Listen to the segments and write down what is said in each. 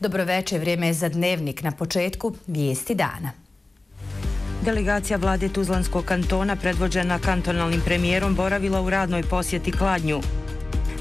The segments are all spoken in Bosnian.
Dobroveče, vrijeme je za dnevnik na početku vijesti dana. Delegacija vlade Tuzlanskog kantona predvođena kantonalnim premijerom boravila u radnoj posjeti Kladnju.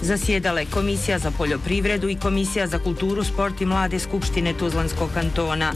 Zasjedale Komisija za poljoprivredu i Komisija za kulturu, sport i mlade Skupštine Tuzlanskog kantona.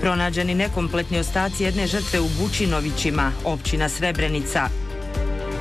Pronađeni nekompletni ostaci jedne žrtve u Bučinovićima, općina Srebrenica.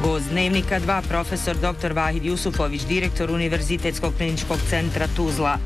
Goz dnevnika 2, profesor dr. Vahid Jusufović, direktor Univerzitetskog kliničkog centra Tuzla.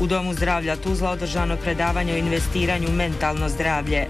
U Domu zdravlja Tuzla održano predavanje o investiranju u mentalno zdravlje.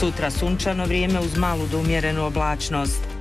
Sutra sunčano vrijeme uz malu do umjerenu oblačnost.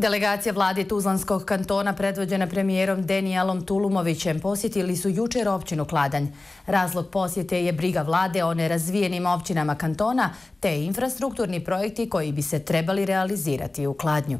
Delegacija vlade Tuzlanskog kantona predvođena premijerom Denijalom Tulumovićem posjetili su jučer općinu Kladanj. Razlog posjete je briga vlade o nerazvijenim općinama kantona te infrastrukturni projekti koji bi se trebali realizirati u Kladnju.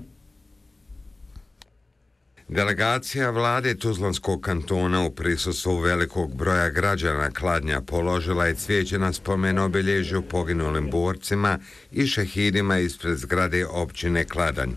Delegacija vlade Tuzlanskog kantona u prisustvu velikog broja građana Kladnja položila je cvijeće na spomen obilježju poginulim borcima i šehidima ispred zgrade općine Kladanj.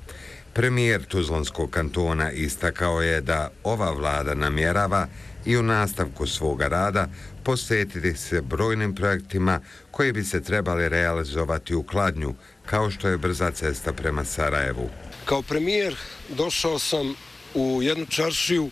Premijer Tuzlanskog kantona istakao je da ova vlada namjerava i u nastavku svoga rada posjetiti se brojnim projektima koji bi se trebali realizovati u Kladnju, kao što je brza cesta prema Sarajevu. Kao premijer došao sam u jednu čaršiju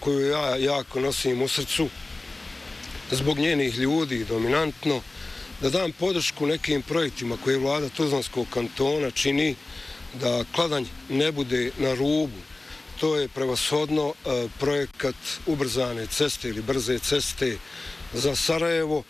koju ja jako nosim u srcu zbog njenih ljudi dominantno da dam podršku nekim projektima koje vlada Tuzlanskog kantona čini da kladanj ne bude na rubu. To je prevashodno e, projekat ubrzane ceste ili brze ceste za Sarajevo,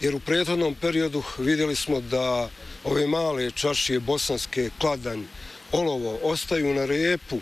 jer u prethodnom periodu vidjeli smo da ove male čašije bosanske kladanj olovo ostaju na repu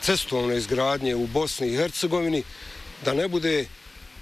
cestovne izgradnje u Bosni i Hercegovini, da ne bude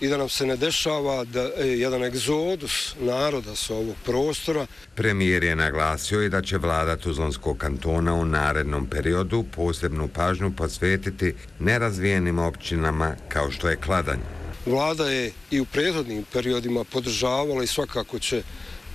i da nam se ne dešava da e, jedan egzodus naroda sa ovog prostora. Premijer je naglasio i da će vlada Tuzlonskog kantona u narednom periodu posebnu pažnju posvetiti nerazvijenim općinama kao što je Kladanj. Vlada je i u prethodnim periodima podržavala i svakako će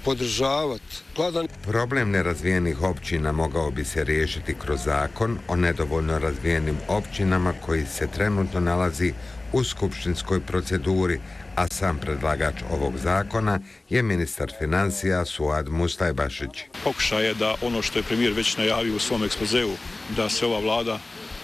podržavati Kladanj. Problem nerazvijenih općina mogao bi se riješiti kroz zakon o nedovoljno razvijenim općinama koji se trenutno nalazi u skupštinskoj proceduri, a sam predlagač ovog zakona je ministar financija Suad Mustajbašić. Pokušaj je da ono što je premijer već najavio u svom ekspozeu, da se ova vlada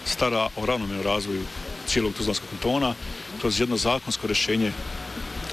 stara o ravnomenom razvoju cijelog Tuzlanskog kantona, kroz jedno zakonsko rešenje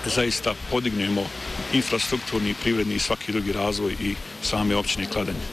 zaista podignemo infrastrukturni, privredni i svaki drugi razvoj i same općine kladanje.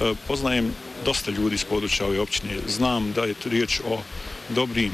E, poznajem dosta ljudi iz područja ove općine. Znam da je tu riječ o dobrim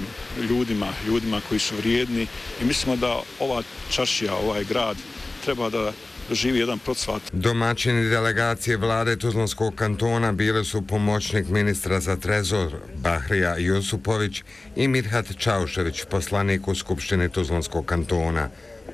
ljudima, ljudima koji su vrijedni i mislimo da ova čaršija, ovaj grad treba da živi jedan procvat. Domaćini delegacije vlade Tuzlanskog kantona bile su pomoćnik ministra za trezor Bahrija Jusupović i Mirhat Čaušević, poslanik u Skupštini Tuzlanskog kantona.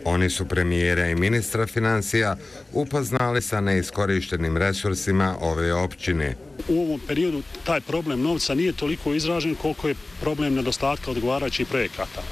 Oni su premijera i ministra financija upoznali sa neiskorištenim resursima ove općine. U ovom periodu taj problem novca nije toliko izražen koliko je problem nedostatka odgovarajućih projekata.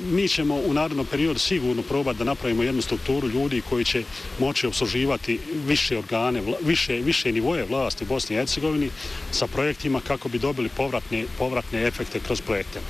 Mi ćemo u narodnom periodu sigurno probati da napravimo jednu strukturu ljudi koji će moći obsluživati više organe, više, više nivoje vlasti u Bosni i Hercegovini sa projektima kako bi dobili povratne, povratne efekte kroz projekte.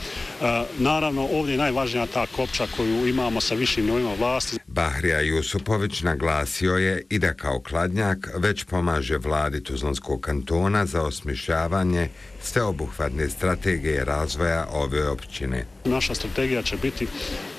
Naravno, ovdje je najvažnija ta kopča koju imamo sa višim nivoima vlasti. Bahrija Jusupović naglasio je i da kao kladnjak već pomaže vladi Tuzlanskog kantona za osmišljavanje sveobuhvatne strategije razvoja ove općine. Naša strategija će biti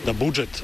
da budžet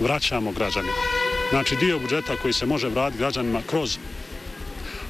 vraćamo građanima. Znači dio budžeta koji se može vratiti građanima kroz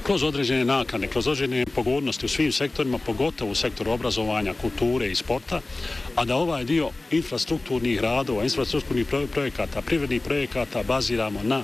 kroz određene nakane, kroz određene pogodnosti u svim sektorima, pogotovo u sektoru obrazovanja, kulture i sporta, a da ovaj dio infrastrukturnih radova, infrastrukturnih projekata, privrednih projekata baziramo na,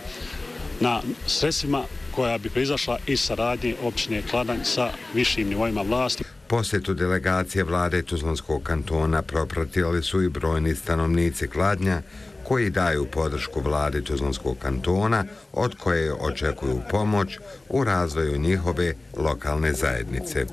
na sredstvima koja bi proizašla iz saradnje općine Kladanj sa višim nivojima vlasti. Posjetu delegacije vlade Tuzlanskog kantona propratili su i brojni stanovnici Kladnja koji daju podršku vladi Tuzlanskog kantona od koje očekuju pomoć u razvoju njihove lokalne zajednice.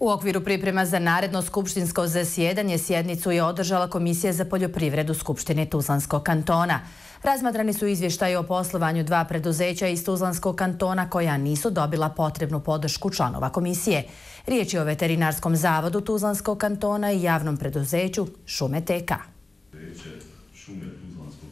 U okviru priprema za naredno skupštinsko zasjedanje sjednicu je održala Komisija za poljoprivredu Skupštine Tuzlanskog kantona. Razmatrani su izvještaji o poslovanju dva preduzeća iz Tuzlanskog kantona koja nisu dobila potrebnu podršku članova komisije. Riječ je o veterinarskom zavodu Tuzlanskog kantona i javnom preduzeću Šume TK.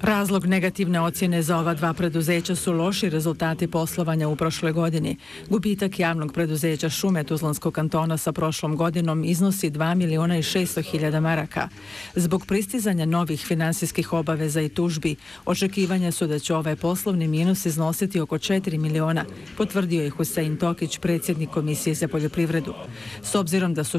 Razlog negativne ocjene za ova dva preduzeća su loši rezultati poslovanja u prošloj godini. Gubitak javnog preduzeća Šume Tuzlanskog kantona sa prošlom godinom iznosi 2 miliona i 600 hiljada maraka. Zbog pristizanja novih finansijskih obaveza i tužbi, očekivanja su da će ovaj poslovni minus iznositi oko 4 miliona, potvrdio je Husein Tokić, predsjednik Komisije za poljoprivredu. S obzirom da su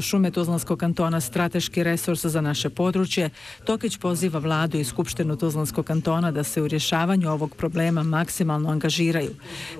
Šume Tuzlanskog kantona strateški resurs za naše područje, Tokić poziva vladu i Skupštenu Tuzlanskog kantona kantona da se u rješavanju ovog problema maksimalno angažiraju.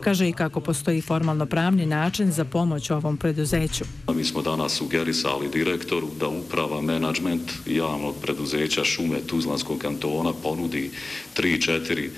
Kaže i kako postoji formalno pravni način za pomoć ovom preduzeću. Mi smo danas sugerisali direktoru da uprava menadžment javnog preduzeća Šume Tuzlanskog kantona ponudi 3-4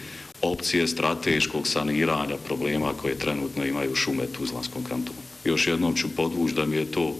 opcije strateškog saniranja problema koje trenutno imaju šume Tuzlanskom kantonu. Još jednom ću podvući da mi je to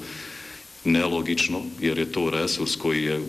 nelogično, jer je to resurs koji je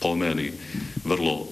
po meni vrlo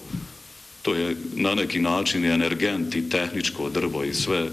to je na neki način energent i tehničko drvo i sve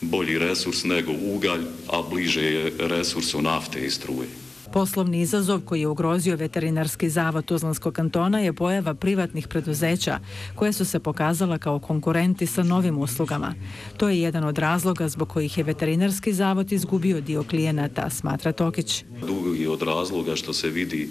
bolji resurs nego ugalj, a bliže je resursu nafte i struje. Poslovni izazov koji je ugrozio veterinarski zavod Tuzlanskog kantona je pojava privatnih preduzeća koje su se pokazala kao konkurenti sa novim uslugama. To je jedan od razloga zbog kojih je veterinarski zavod izgubio dio klijenata, smatra Tokić. Drugi od razloga što se vidi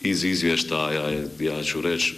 iz izvještaja je, ja ću reći,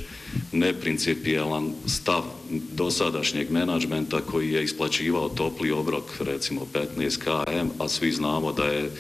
neprincipijelan stav dosadašnjeg menadžmenta koji je isplaćivao topli obrok, recimo 15 km, a svi znamo da je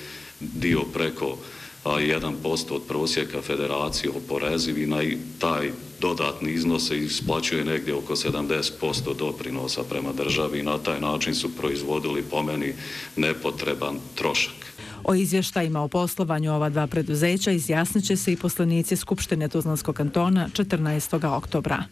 dio preko 1% od prosjeka federacije oporeziv i na taj dodatni iznos se isplaćuje negdje oko 70% doprinosa prema državi i na taj način su proizvodili po meni nepotreban trošak. O izvještajima o poslovanju ova dva preduzeća izjasnit će se i poslanici Skupštine Tuzlanskog kantona 14. oktobra.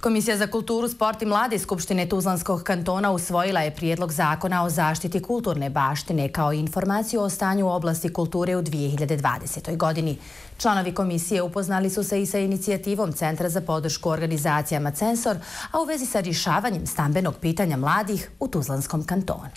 Komisija za kulturu, sport i mlade Skupštine Tuzlanskog kantona usvojila je prijedlog zakona o zaštiti kulturne baštine kao informaciju o stanju u oblasti kulture u 2020. godini. Članovi komisije upoznali su se i sa inicijativom Centra za podršku organizacijama Censor, a u vezi sa rješavanjem stambenog pitanja mladih u Tuzlanskom kantonu.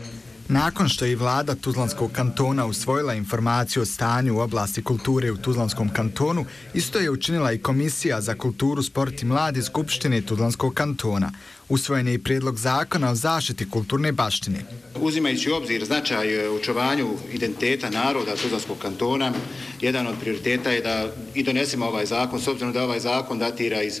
Nakon što je vlada Tuzlanskog kantona usvojila informaciju o stanju u oblasti kulture u Tuzlanskom kantonu, isto je učinila i Komisija za kulturu, sport i mladi Skupštine Tuzlanskog kantona. Usvojen je i prijedlog zakona o zaštiti kulturne baštine. Uzimajući obzir značaj e, očuvanju identiteta naroda Tuzlanskog kantona, jedan od prioriteta je da i donesemo ovaj zakon, s obzirom da ovaj zakon datira iz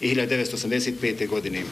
1985. godine.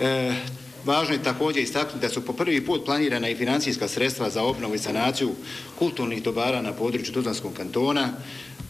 E, Važno je također istaknuti da su po prvi put planirana i financijska sredstva za obnovu i sanaciju kulturnih dobara na području Tuzlanskog kantona.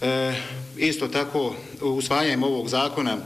E, isto tako, usvajanjem ovog zakona,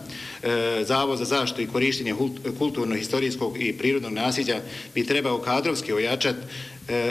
e, Zavod za zaštitu i korištenje kulturno-historijskog i prirodnog nasilja bi trebao kadrovski ojačati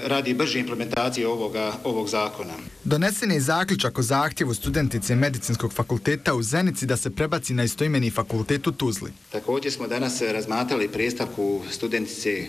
radi brže implementacije ovoga, ovog zakona. Donesen je zaključak o zahtjevu studentice medicinskog fakulteta u Zenici da se prebaci na istoimeni fakultet u Tuzli. Također smo danas razmatrali predstavku studentice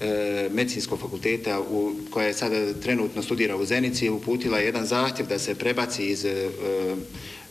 e, medicinskog fakulteta u, koja je sada trenutno studira u Zenici uputila jedan zahtjev da se prebaci iz e,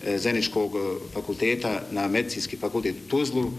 E, Zeničkog e, fakulteta na medicinski fakultet u Tuzlu.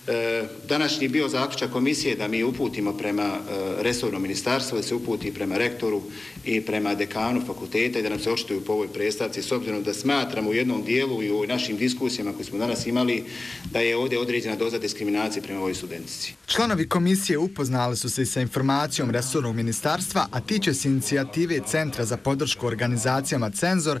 E, današnji bio zaključak komisije da mi uputimo prema e, resornom ministarstvu, da se uputi prema rektoru i prema dekanu fakulteta i da nam se očituju po ovoj predstavci, s obzirom da smatramo u jednom dijelu i u našim diskusijama koje smo danas imali, da je ovdje određena doza diskriminacije prema ovoj studentici. Članovi komisije upoznali su se i sa informacijom resornog ministarstva, a tiče se inicijative Centra za podršku organizacijama Cenzor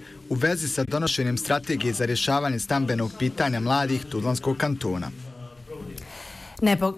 u vezi sa donošenjem strategije za rješavanje stambenog pitanja mladih Tudlanskog kantona.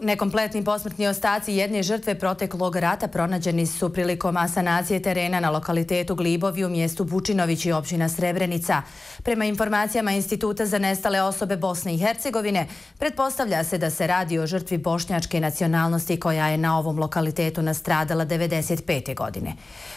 Nekompletni posmrtni ostaci jedne žrtve proteklog rata pronađeni su prilikom asanacije terena na lokalitetu Glibovi u mjestu Bučinović i općina Srebrenica. Prema informacijama Instituta za nestale osobe Bosne i Hercegovine, pretpostavlja se da se radi o žrtvi bošnjačke nacionalnosti koja je na ovom lokalitetu nastradala 1995. godine.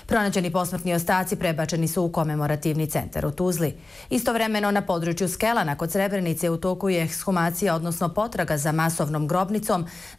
Pronađeni posmrtni ostaci prebačeni su u komemorativni centar u Tuzli. Istovremeno na području Skelana kod Srebrenice u toku je ekshumacija, odnosno potraga za masovnom grobnicom,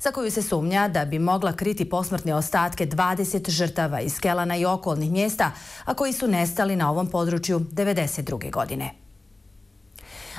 za koju se sumnja da bi mogla kriti posmrtne ostatke 20 žrtava iz Kelana i okolnih mjesta, a koji su nestali na ovom području 1992. godine.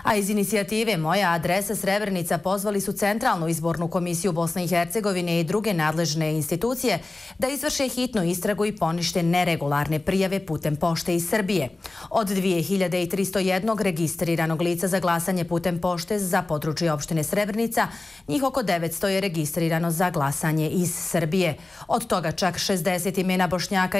A iz inicijative Moja adresa Srebrnica pozvali su Centralnu izbornu komisiju Bosne i Hercegovine i druge nadležne institucije da izvrše hitnu istragu i ponište neregularne prijave putem pošte iz Srbije. Od 2301 registriranog lica za glasanje putem pošte za područje opštine Srebrnica, njih oko 900 je registrirano za glasanje iz Srbije. Od toga čak 60 imena bošnjaka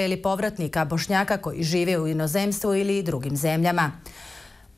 ili povratnika bošnjaka koji žive u inozemstvu ili drugim zemljama.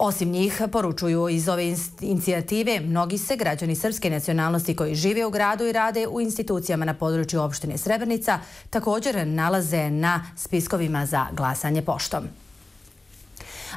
Osim njih, poručuju iz ove inicijative, mnogi se građani srpske nacionalnosti koji žive u gradu i rade u institucijama na području opštine Srebrnica također nalaze na spiskovima za glasanje poštom.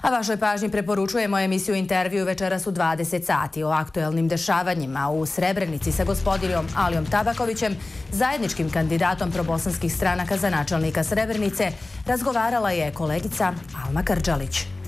A vašoj pažnji preporučujemo emisiju intervju večeras u 20 sati o aktuelnim dešavanjima u Srebrenici sa gospodinom Alijom Tabakovićem, zajedničkim kandidatom probosanskih stranaka za načelnika Srebrenice, razgovarala je kolegica Alma Krđalić.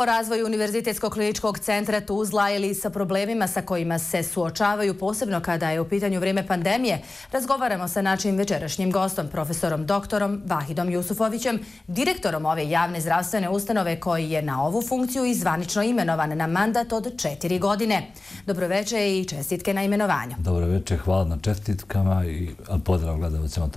O razvoju Univerzitetskog kliničkog centra Tuzla ili sa problemima sa kojima se suočavaju posebno kada je u pitanju vrijeme pandemije, razgovaramo sa našim večerašnjim gostom, profesorom doktorom Vahidom Jusufovićem, direktorom ove javne zdravstvene ustanove koji je na ovu funkciju izvanično imenovan na mandat od četiri godine. Dobroveče i čestitke na imenovanju. Dobroveče, hvala na čestitkama i pozdrav gledalcima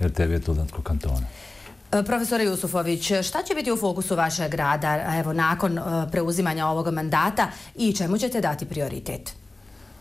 RTV Tuzlanskog kantona. E, Profesor Jusufović, šta će biti u fokusu vašeg rada evo, nakon e, preuzimanja ovog mandata i čemu ćete dati prioritet?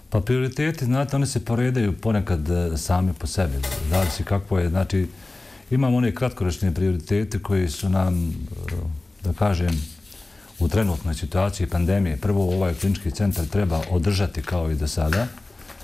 Pa prioriteti, znate, oni se poredaju ponekad e, sami po sebi. Zavisi kako je, znači, imamo one kratkoročne prioritete koji su nam, da kažem, u trenutnoj situaciji pandemije. Prvo, ovaj klinički centar treba održati kao i do sada.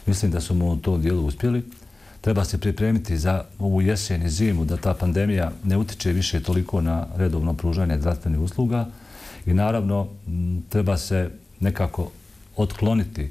Mislim da su mu u tom dijelu uspjeli treba se pripremiti za ovu jesen i zimu, da ta pandemija ne utiče više toliko na redovno pružanje zdravstvenih usluga i naravno treba se nekako otkloniti e,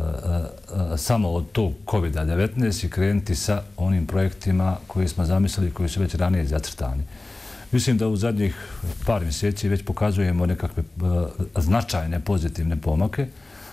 e, samo od tog COVID-19 i krenuti sa onim projektima koji smo zamislili koji su već ranije zacrtani. Mislim da u zadnjih par mjeseci već pokazujemo nekakve e, značajne pozitivne pomake,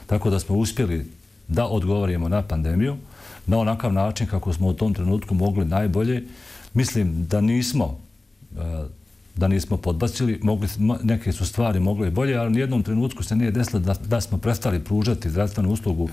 tako da smo uspjeli da odgovorimo na pandemiju na onakav način kako smo u tom trenutku mogli najbolje. Mislim da nismo e, da nismo podbacili, mogli, neke su stvari mogli bolje, ali u jednom trenutku se nije desilo da, da smo prestali pružati zdravstvenu uslugu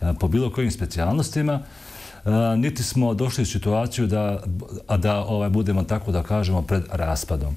e, po bilo kojim specijalnostima, e, niti smo došli u situaciju da, da ovaj, budemo tako da kažemo pred raspadom.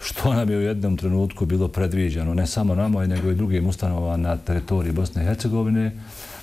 Što nam je u jednom trenutku bilo predviđeno, ne samo nama, nego i drugim ustanovama na teritoriji Bosne i Hercegovine,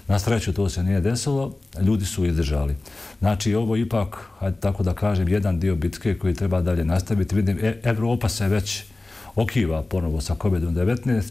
Na sreću to se nije desilo, ljudi su izdržali. Znači, ovo ipak, hajde tako da kažem, jedan dio bitke koji treba dalje nastaviti. Vidim, e, Evropa se već okiva ponovo sa COVID-19,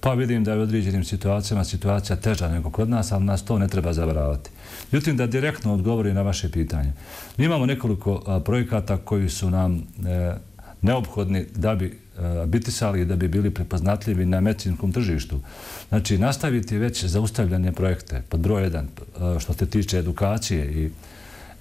pa vidim da je u određenim situacijama situacija teža nego kod nas, ali nas to ne treba zavaravati. Ljutim, da direktno odgovori na vaše pitanje. Mi imamo nekoliko projekata koji su nam e, neophodni da bi e, bitisali i da bi bili prepoznatljivi na medicinskom tržištu. Znači, nastaviti već zaustavljanje projekte pod broj jedan, e, što se tiče edukacije i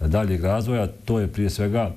daljeg razvoja, to je prije svega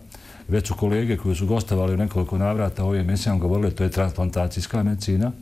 već su kolege koji su gostavali u nekoliko navrata ovim emisijama govorili, to je transplantacijska medicina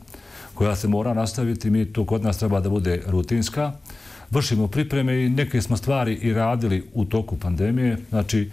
koja se mora nastaviti. Mi to kod nas treba da bude rutinska. Vršimo pripreme i neke smo stvari i radili u toku pandemije. Znači,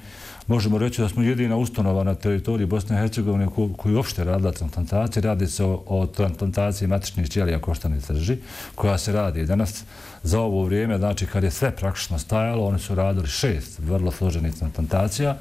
možemo reći da smo jedina ustanova na teritoriji Bosne i Hercegovine koji uopšte radila transplantacije. Radi se o, o transplantaciji matičnih ćelija koštane srži, koja se radi danas za ovo vrijeme. Znači, kad je sve praktično stajalo, oni su radili šest vrlo složenih transplantacija.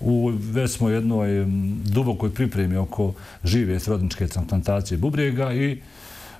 U, već smo jednoj dubokoj pripremi oko žive srodničke transplantacije bubrega i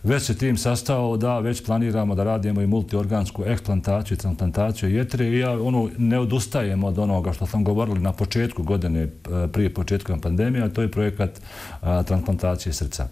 već se tim sastao da već planiramo da radimo i multiorgansku eksplantaciju i transplantaciju jetre i ja ono, ne odustajemo od onoga što sam govorili na početku godine eh, prije početka pandemije, a to je projekat eh, transplantacije srca.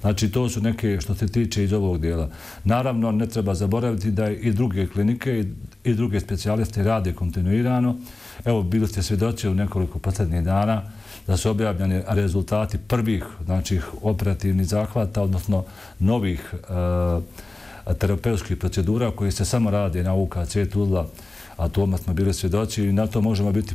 Znači, to su neke što se tiče iz ovog dijela. Naravno, ne treba zaboraviti da i druge klinike i druge specijaliste rade kontinuirano. Evo, bili ste svjedoci u nekoliko posljednjih dana da su objavljeni rezultati prvih znači, operativnih zahvata, odnosno novih e, terapeutskih procedura koji se samo radi na UKC Tudla, a to smo bili svjedoci i na to možemo biti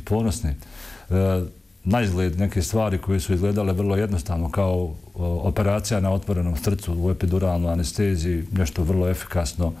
ponosni. Eh, e, na izgled neke stvari koje su izgledale vrlo jednostavno kao eh, operacija na otvorenom srcu u epiduralnoj anesteziji, nešto vrlo efikasno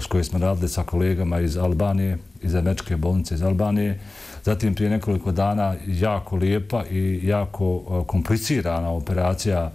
s koje smo radili sa kolegama iz Albanije, iz Američke bolnice iz Albanije. Zatim prije nekoliko dana jako lijepa i jako komplicirana operacija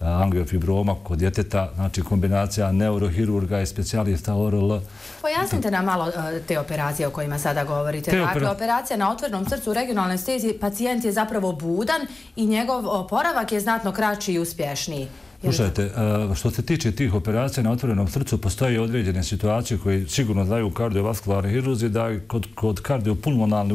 angiofibroma kod djeteta, znači kombinacija neurohirurga i specijalista ORL. Pojasnite nam malo te operacije o kojima sada govorite. Dakle, operacija na otvornom srcu u regionalnoj stezi, pacijent je zapravo budan i njegov oporavak je znatno kraći i uspješniji. Slušajte, što se tiče tih operacija na otvorenom srcu, postoje određene situacije koje sigurno daju kardiovaskularne hiruzi, da kod, kod kardiopulmonalne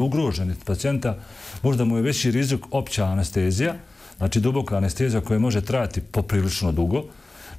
ugrožene pacijenta možda mu je veći rizik opća anestezija, znači duboka anestezija koja može trajati poprilično dugo,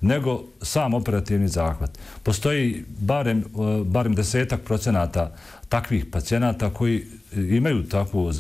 nego sam operativni zahvat. Postoji barem, barem desetak procenata takvih pacijenata koji imaju takvu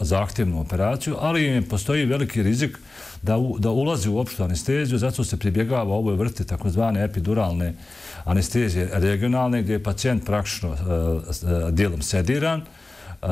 zahtjevnu operaciju, ali im postoji veliki rizik da, da ulazi u opštu anesteziju, zato se pribjegava ovoj vrsti takozvane epiduralne anestezije regionalne, gdje je pacijent praktično uh, dijelom sediran, uh,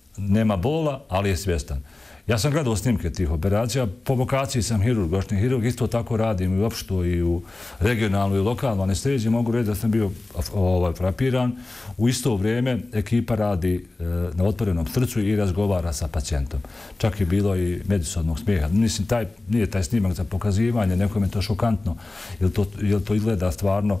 nema bola, ali je svjestan. Ja sam gledao snimke tih operacija. Po vokaciji sam hirurg, gošni hirurg. Isto tako radim i uopšto i u regionalnu i lokalnu anesteziju. Mogu reći da sam bio ovaj, frapiran. U isto vrijeme ekipa radi e, na otvorenom srcu i razgovara sa pacijentom. Čak je bilo i medisodnog smijeha. Mislim, taj, nije taj snimak za pokazivanje, nekom je to šokantno, jer to, jer to izgleda stvarno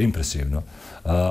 impresivno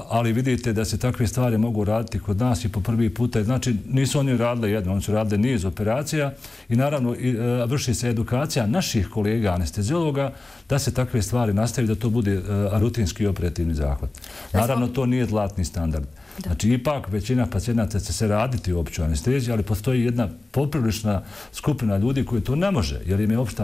ali vidite da se takve stvari mogu raditi kod nas i po prvi puta. Znači, nisu oni radili jedno, oni su radili niz operacija i naravno e, vrši se edukacija naših kolega anestezijologa da se takve stvari nastavi, da to bude e, rutinski operativni zahvat. Naravno, to nije zlatni standard. Znači, ipak većina pacijenata će se raditi u općoj anesteziji, ali postoji jedna poprilična skupina ljudi koji to ne može, jer im je opšta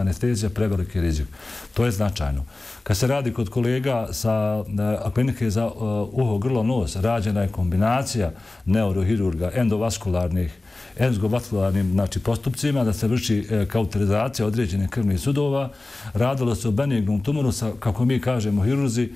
anestezija preveliki rizik. To je značajno. Kad se radi kod kolega sa e, klinike za e, uho, grlo, nos, rađena je kombinacija neurohirurga, endovaskularnih, enzgovaskularnim znači, postupcima, da se vrši e, kauterizacija određenih krvnih sudova. Radilo se o benignom tumoru sa, kako mi kažemo, hirurzi,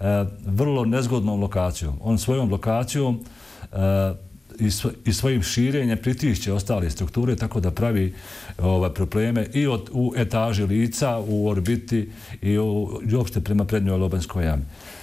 Eh, vrlo nezgodnom lokacijom. On svojom lokacijom eh, i svojim širenjem pritišće ostale strukture tako da pravi ovaj, probleme i od, u etaži lica, u orbiti i uopšte prema prednjoj lobanskoj jami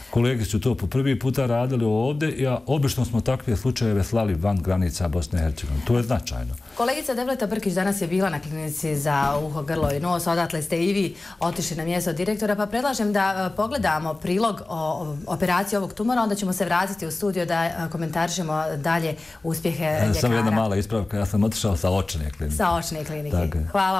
kolege su to po prvi puta radili ovdje i obično smo takve slučajeve slali van granica Bosne i Hercegovine. To je značajno. Kolegica Devleta Brkić danas je bila na klinici za uho, grlo i nos. Odatle ste i vi otišli na mjesto direktora, pa predlažem da e, pogledamo prilog o operaciji ovog tumora, onda ćemo se vratiti u studio da e, komentarišemo dalje uspjehe ljekara. Samo jedna mala ispravka, ja sam otišao sa očne klinike. Sa očne klinike. Hvala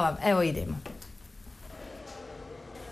vam. Evo idemo.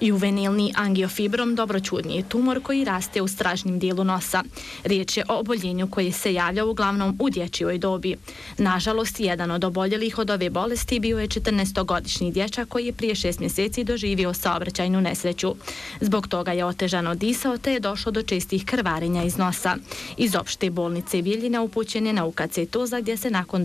Juvenilni angiofibrom dobroćudni je tumor koji raste u stražnim dijelu nosa. Riječ je o oboljenju koje se javlja uglavnom u dječjoj dobi. Nažalost, jedan od oboljelih od ove bolesti bio je 14-godišnji dječak koji je prije šest mjeseci doživio saobraćajnu nesreću. Zbog toga je otežano disao te je došlo do čestih krvarenja iz nosa. Iz opšte bolnice Biljina upućen je na UKC Tuzla gdje se nakon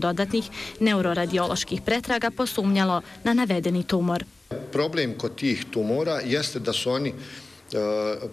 dodatnih neuroradioloških pretraga posumnjalo na navedeni tumor. Problem kod tih tumora jeste da su oni e,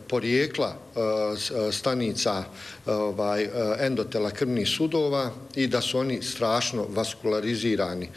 porijekla e, e, stanica ovaj, endotela krvnih sudova i da su oni strašno vaskularizirani,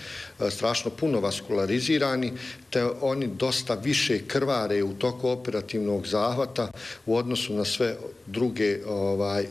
strašno puno vaskularizirani, te oni dosta više krvare u toku operativnog zahvata u odnosu na sve druge ovaj,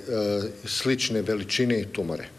slične veličine tumore.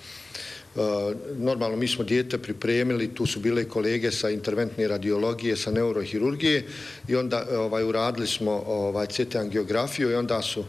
Eh, normalno mi smo dijete pripremili, tu su bile kolege sa interventne radiologije, sa neurohirurgije i onda eh, ovaj, uradili smo ovaj, CT angiografiju i onda su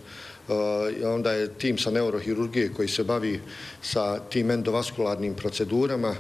eh, onda je tim sa neurohirurgije koji se bavi sa tim endovaskularnim procedurama,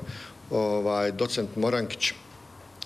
ovaj, docent Morankić,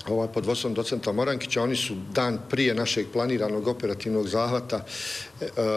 ovaj, pod vodstvom docenta Morankića, oni su dan prije našeg planiranog operativnog zahvata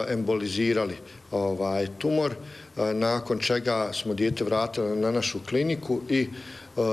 embolizirali ovaj, tumor nakon čega smo dijete vratili na našu kliniku i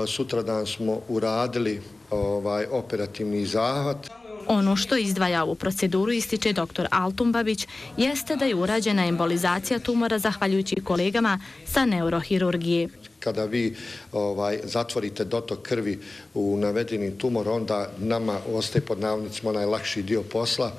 sutradan smo uradili ovaj operativni zahvat. Ono što izdvaja ovu proceduru ističe dr. Altun Babić jeste da je urađena embolizacija tumora zahvaljujući kolegama sa neurohirurgije. Kada vi ovaj, zatvorite dotok krvi u navedeni tumor, onda nama ostaje pod navnicima onaj lakši dio posla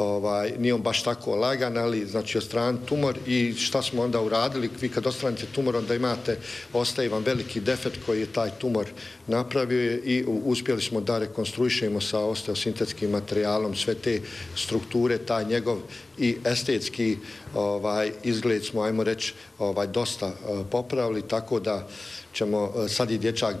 ovaj, nije on baš tako lagan, ali znači ostran tumor i šta smo onda uradili, vi kad ostranite tumor onda imate, ostaje vam veliki defekt koji je taj tumor napravio i uspjeli smo da rekonstruišemo sa osteosintetskim materijalom sve te strukture, taj njegov i estetski ovaj, izgled smo, ajmo reći, ovaj, dosta eh, popravili, tako da ćemo, eh, sad i dječak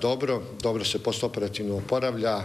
dobro, dobro se postoperativno oporavlja,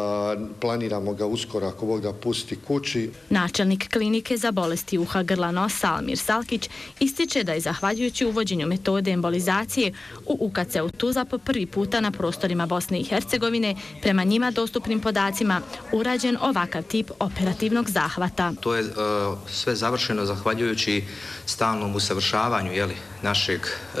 planiramo ga uskoro ako Bog da pusti kući. Načelnik klinike za bolesti uha grla nosa Almir Salkić ističe da je zahvaljujući uvođenju metode embolizacije u UKC u Tuzla po prvi puta na prostorima Bosne i Hercegovine prema njima dostupnim podacima urađen ovakav tip operativnog zahvata. To je uh, sve završeno zahvaljujući stalnom usavršavanju jeli, našeg uh,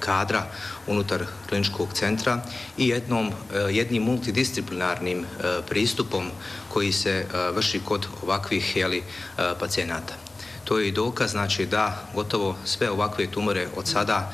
kadra unutar kliničkog centra i jednom, e, jednim multidisciplinarnim e, pristupom koji se e, vrši kod ovakvih jeli, pacijenata. To je i dokaz znači, da gotovo sve ovakve tumore od sada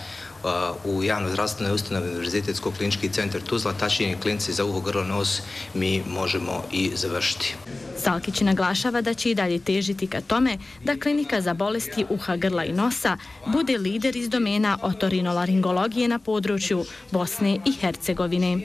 u javno zdravstvenoj ustanovi Univerzitetsko klinički centar Tuzla, tačnije klinici za uho, grlo, nos, mi možemo i završiti. Salkić naglašava da će i dalje težiti ka tome da klinika za bolesti uha, grla i nosa bude lider iz domena otorinolaringologije na području Bosne i Hercegovine.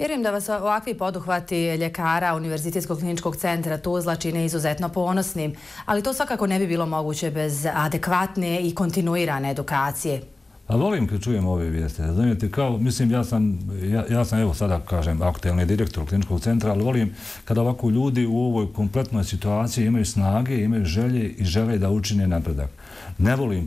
Vjerujem da vas ovakvi poduhvati ljekara Univerzitetskog kliničkog centra Tuzla čine izuzetno ponosnim, ali to svakako ne bi bilo moguće bez adekvatne i kontinuirane edukacije. A volim kad čujem ove vijeste. Znamijete, kao, mislim, ja sam, ja, ja sam, evo sada kažem, aktuelni direktor kliničkog centra, ali volim kada ovako ljudi u ovoj kompletnoj situaciji imaju snage, imaju želje i žele da učine napredak. Ne volim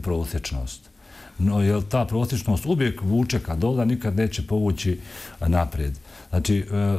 prosječnost no, jer ta prosječnost uvijek vuče ka dola, nikad neće povući naprijed. Znači, e,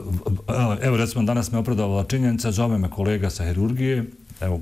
evo recimo danas me opravdavala činjenica, zove me kolega sa hirurgije, evo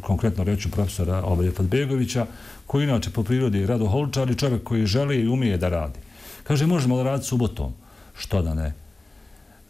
konkretno reću profesora Obalje Fadbegovića, koji inače po prirodi je radoholičar i čovjek koji želi i umije da radi. Kaže, možemo da raditi subotom. Što da ne?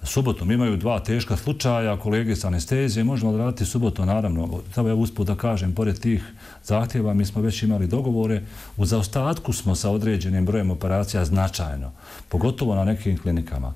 subotom imaju dva teška slučaja, kolege sa anestezije, možemo odraditi subotom, naravno, samo ja uspud da kažem, pored tih zahtjeva, mi smo već imali dogovore, u zaostatku smo sa određenim brojem operacija značajno, pogotovo na nekim klinikama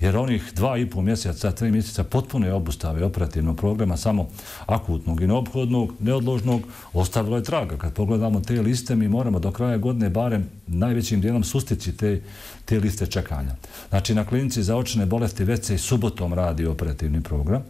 jer onih dva i pol mjeseca, tri mjeseca potpune obustave operativnog programa, samo akutnog i neophodnog, neodložnog, ostavilo je traga. Kad pogledamo te liste, mi moramo do kraja godine barem najvećim dijelom sustići te, te liste čekanja. Znači, na klinici za očne bolesti već se i subotom radi operativni program.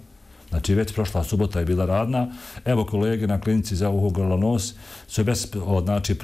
Znači, već prošla subota je bila radna. Evo, kolege na klinici za uhogrlonos se bez, znači,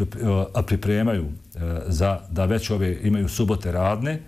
pripremaju e, za da već ove imaju subote radne,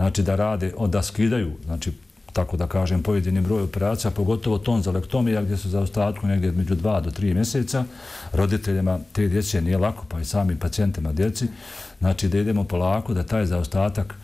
znači da rade, da skidaju, znači tako da kažem, pojedini broj operacija, pogotovo tonzalektomija gdje su za ostatku negdje među dva do tri mjeseca, roditeljima te djece nije lako, pa i samim pacijentima djeci, znači da idemo polako da taj zaostatak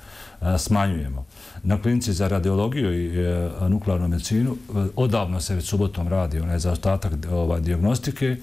smanjujemo na klinici za radiologiju i e, nuklearnu medicinu e, odavno se već subotom radi onaj zaostatak ovaj, diagnostike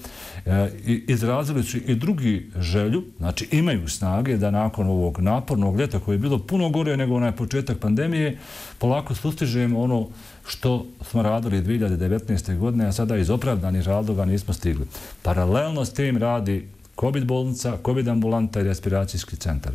e, i izrazili su i drugi želju, znači imaju snage da nakon ovog napornog ljeta koje je bilo puno gore nego onaj početak pandemije, polako sustižemo ono što smo radili 2019. godine, a sada iz opravdanih razloga nismo stigli. Paralelno s tim radi COVID bolnica, COVID ambulanta i respiracijski centar.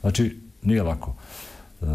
Znači, nije lako Eh,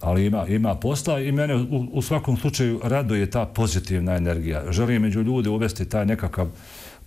ali ima, ima posla i mene u, u svakom slučaju raduje ta pozitivna energija. Želim među ljude uvesti taj nekakav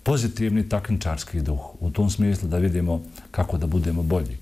pozitivni takničarski duh u tom smislu da vidimo kako da budemo bolji.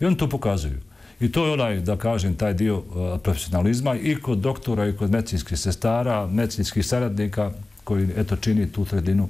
I oni to pokazuju. I to je onaj, da kažem, taj dio uh, profesionalizma i kod doktora i kod medicinskih sestara, medicinskih saradnika koji eto čini tu sredinu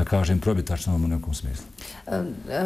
da kažem, probitačnom u nekom smislu.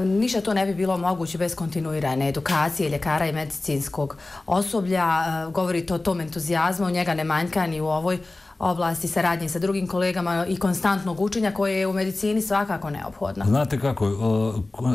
Ništa to ne bi bilo moguće bez kontinuirane edukacije ljekara i medicinskog osoblja. Govorite o tom entuzijazmu, njega ne manjka ni u ovoj oblasti saradnje sa drugim kolegama i konstantnog učenja koje je u medicini svakako neophodno. Znate kako,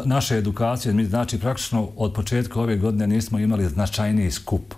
naše edukacije, mi znači praktično od početka ove godine nismo imali značajniji skup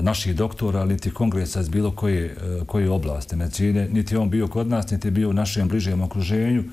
naših doktora, niti kongresa iz bilo koje, e, koje oblasti znači, medicine, niti on bio kod nas, niti bio u našem bližem okruženju.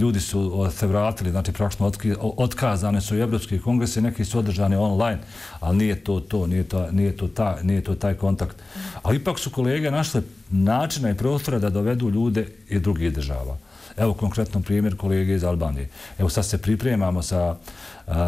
Ljudi su se vratili, znači praktično otkazane su i evropski kongresi, neki su održani online, ali nije to to, nije to, nije to, ta, nije to taj kontakt. Ali ipak su kolege našle načina i prostora da dovedu ljude i drugih država. Evo konkretno primjer kolege iz Albanije. Evo sad se pripremamo sa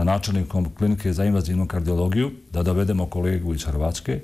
načelnikom klinike za invazivnu kardiologiju da dovedemo kolegu iz Hrvatske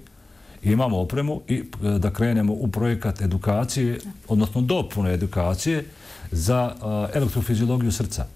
imamo opremu i e, da krenemo u projekat edukacije, odnosno dopune edukacije za elektrofiziologiju srca.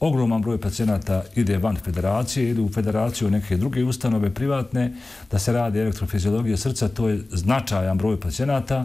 Ogroman broj pacijenata ide van federacije, ide u federaciju neke druge ustanove privatne da se radi elektrofiziologija srca. To je značajan broj pacijenata.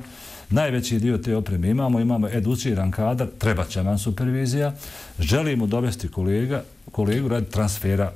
Najveći dio te opreme imamo, imamo educiran kadar, treba će nam supervizija. Želimo dovesti kolega, kolegu radi transfera,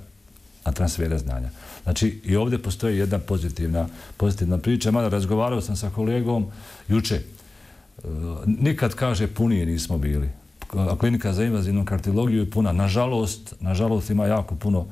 a transfera znanja. Znači, i ovdje postoji jedna pozitivna, pozitivna priča. Mada razgovarao sam sa kolegom juče. E, nikad, kaže, punije nismo bili. Klinika za invazivnu kartilogiju je puna. Nažalost, nažalost ima jako puno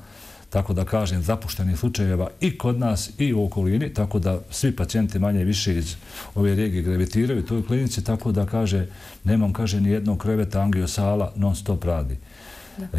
tako da kažem, zapuštenih slučajeva i kod nas i u okolini, tako da svi pacijenti manje više iz ove regije gravitiraju u toj klinici, tako da kaže, nemam, kaže, ni jednog kreveta angiosala, non stop radi.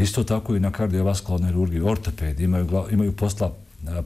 Isto tako i na kardiovaskularnoj urgiji, ortopedi imaju, imaju posla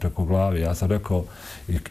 preko glave. Ja sam rekao,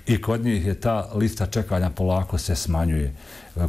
i, kod njih je ta lista čekanja polako se smanjuje.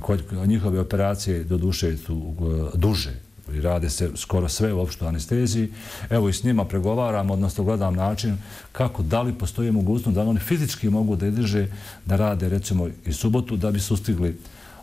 Kod njihove operacije do duše su duže i rade se skoro sve u opštoj anesteziji. Evo i s njima pregovaram, odnosno gledam način kako, da li postoji mogućnost da oni fizički mogu da idrže da rade recimo i subotu da bi sustigli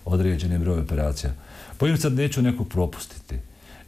određeni broj operacija. Bojim se da neću nekog propustiti.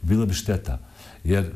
Bilo bi šteta jer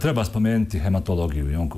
treba spomenuti hematologiju,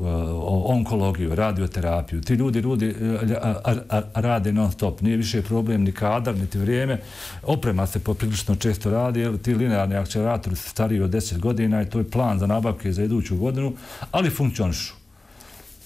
onkologiju, radioterapiju. Ti ljudi, ljudi e, rade non stop. Nije više problem ni kadar, niti vrijeme. Oprema se poprilično često radi, jer ti linearni akceleratori su stariji od 10 godina i to je plan za nabavke za iduću godinu, ali funkcionišu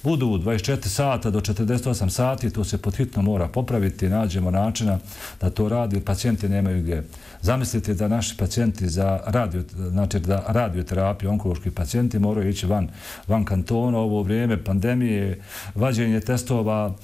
budu 24 sata do 48 sati, to se pothitno mora popraviti, nađemo načina da to radi, pacijenti nemaju gdje. Zamislite da naši pacijenti za radio, znači da radioterapiju, onkološki pacijenti moraju ići van, van kantona ovo vrijeme pandemije, vađenje testova,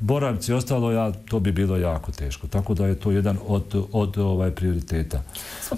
boravci i ostalo, ja, to bi bilo jako teško. Tako da je to jedan od, od ovaj prioriteta.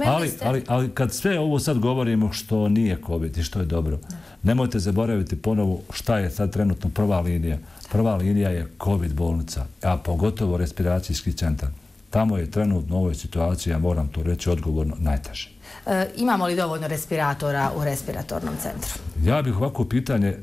Ali, ali, ali kad sve ovo sad govorimo što nije COVID i što je dobro, nemojte zaboraviti ponovo šta je sad trenutno prva linija. Prva linija je COVID bolnica, a pogotovo respiracijski centar. Tamo je trenutno u ovoj situaciji, ja moram to reći odgovorno, najteže. Eh, imamo li dovoljno respiratora u respiratornom centru? Ja bih ovako pitanje eh,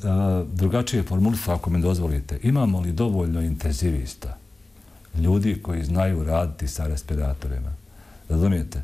drugačije formulisao, ako me dozvolite. Imamo li dovoljno intenzivista? Ljudi koji znaju raditi sa respiratorima. Razumijete?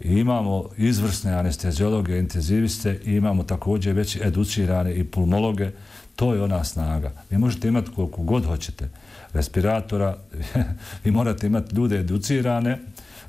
Imamo izvrsne anestezijologe, intenziviste i imamo također već educirane i pulmologe. To je ona snaga. Vi možete imati koliko god hoćete respiratora. Vi morate imati ljude educirane,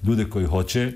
ljude koji hoće,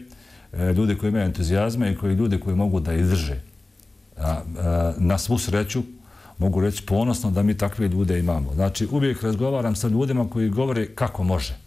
E, ljude koji imaju entuzijazme i koji ljude koji mogu da izdrže. E, na svu sreću mogu reći ponosno da mi takve ljude imamo. Znači, uvijek razgovaram sa ljudima koji govore kako može.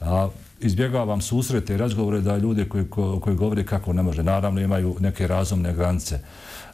A izbjegavam susrete i razgovore da ljude koji, koji govore kako ne može. Naravno, imaju neke razumne granice.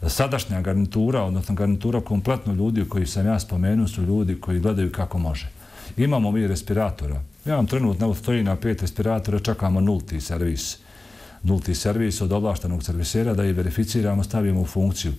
Sadašnja garnitura, odnosno garnitura kompletno ljudi koji sam ja spomenuo, su ljudi koji gledaju kako može. Imamo mi respiratora. Ja vam trenutno stoji na pet respiratora, čekamo nulti servis nulti servis od ovlaštenog servisera da je verificiramo, stavimo u funkciju.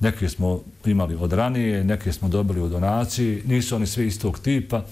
Neke smo imali od ranije, neke smo dobili u donaciji, nisu oni svi istog tipa,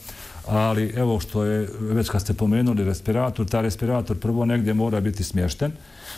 ali evo što je, već kad ste pomenuli respirator, ta respirator prvo negdje mora biti smješten,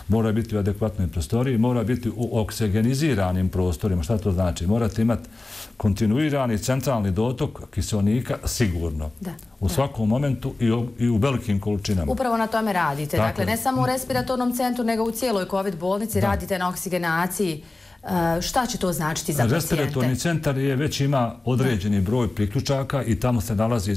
mora biti u adekvatnoj prostoriji, mora biti u oksegeniziranim prostorima. Šta to znači? Morate imati kontinuirani centralni dotok kiselnika sigurno. Da, u svakom momentu i u, i u velikim količinama. Upravo na tome radite. dakle, ne samo u respiratornom centru, nego u cijeloj COVID bolnici radite na oksigenaciji. E, šta će to značiti za pacijente? Respiratorni centar je već ima određeni broj priključaka i tamo se nalazi,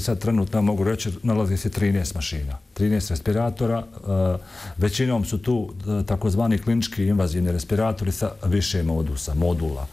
sad trenutno mogu reći, nalazi se 13 mašina. 13 respiratora. E, većinom su tu e, takozvani klinički invazivni respiratori sa više modusa, modula.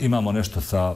Imamo nešto sa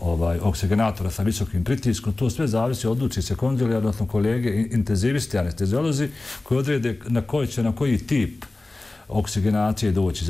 ovaj, oksigenatora sa visokim pritiskom. To sve zavisi od odluči se konzili, odnosno kolege, intenzivisti, anesteziolozi, koji odrede na koji će, na koji tip oksigenacije doći,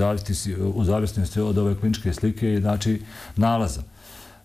u zavisnosti od ove kliničke slike i znači nalaza.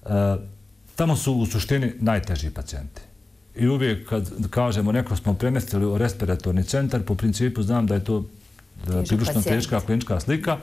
E, tamo su u suštini najteži pacijenti. I uvijek kad kažemo neko smo premestili u respiratorni centar, po principu znam da je to prilično teška klinička slika.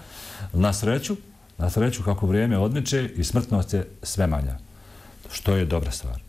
Na sreću, na sreću kako vrijeme odmiče i smrtnost je sve manja, što je dobra stvar.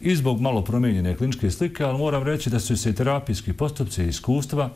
I zbog malo promijenjene kliničke slike, ali moram reći da su se i terapijski postupci i iskustva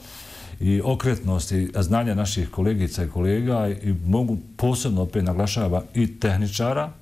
i okretnost i znanja naših kolegica i kolega i mogu posebno opet naglašava i tehničara,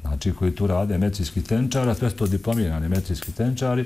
znači koji tu rade medicinski tenčara, sve to diplomirani medicinski tenčari,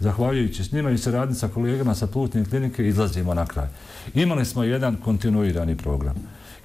zahvaljujući s njima i se radni sa kolegama sa plutne klinike, izlazimo na kraj. Imali smo jedan kontinuirani program.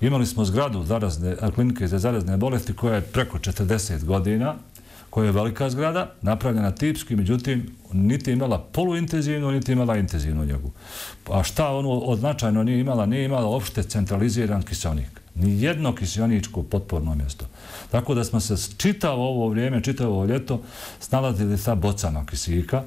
Imali smo zgradu zarazne, klinike za zarazne bolesti koja je preko 40 godina, koja je velika zgrada, napravljena tipski, međutim, niti imala poluintenzivnu, niti imala intenzivnu njegu. A šta ono odznačajno nije imala? Nije imala opšte centraliziran kiselnik. Ni jedno kiselničko potporno mjesto. Tako da smo se čitavo ovo vrijeme, čitavo ovo ljeto, snalazili sa bocama kisika.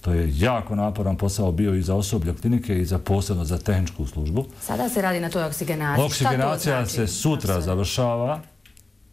To je jako naporan posao bio i za osoblje klinike i za posebno za tehničku službu. Sada se radi na toj oksigenaciji. Oksigenacija se sutra završava.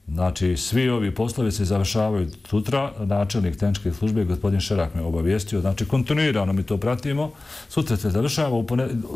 Znači, svi ovi poslovi se završavaju sutra. Načelnik tehničke službe, gospodin Šerak me obavijestio. Znači, kontinuirano mi to pratimo. Sutra se završava.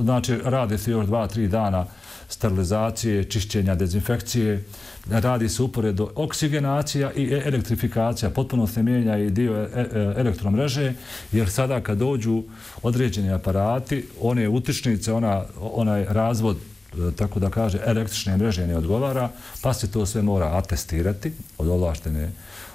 Znači, radi se još dva, tri dana sterilizacije, čišćenja, dezinfekcije. Radi se uporedo oksigenacija i elektrifikacija. Potpuno se mijenja i dio e, e, elektromreže, jer sada kad dođu određeni aparati, one utičnice, ona, onaj razvod E, tako da kaže, električne mreže ne odgovara, pa se to sve mora atestirati od ovlaštene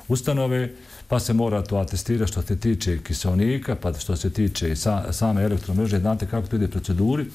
ustanove, pa se mora to atestirati što se tiče kiselnika, pa što se tiče same elektromreže, znate kako to ide proceduri.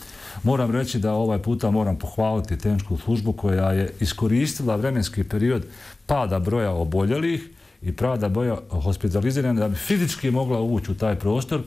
Moram reći da ovaj puta moram pohvaliti tehničku službu koja je iskoristila vremenski period pada broja oboljelih i prada boja hospitalizirane da bi fizički mogla uvući u taj prostor,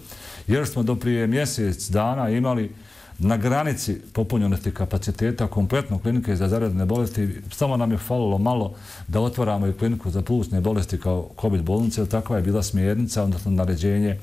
jer smo do prije mjesec dana imali na granici popunjenosti kapaciteta kompletno klinike za zaradne bolesti. Samo nam je falilo malo da otvaramo i kliniku za plusne bolesti kao COVID bolnice, jer takva je bila smjernica, odnosno naređenje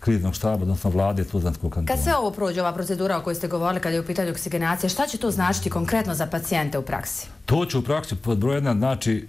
kriznog štaba, odnosno vlade Tuzlanskog kantona. Kad sve ovo prođe, ova procedura o kojoj ste govorili kada je u pitanju oksigenacije, šta će to značiti konkretno za pacijente u praksi? To će u praksi pod broj jedna znači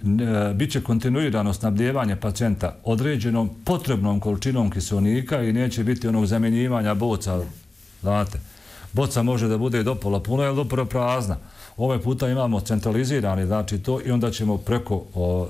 bit će kontinuirano snabdjevanje pacijenta određenom potrebnom količinom kiselnika i neće biti onog zamjenjivanja boca, znate boca može da bude do pola puna ili do pola prazna. Ove puta imamo centralizirani znači to i onda ćemo preko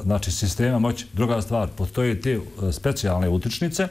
znači, sistema moći. Druga stvar, postoje te e, specijalne utičnice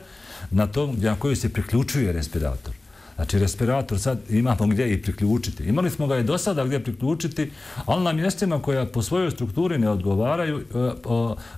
na tom gdje na koju se priključuje respirator. Znači, respirator sad imamo gdje i priključiti. Imali smo ga i do sada gdje priključiti, ali na mjestima koja po svojoj strukturi ne odgovaraju e,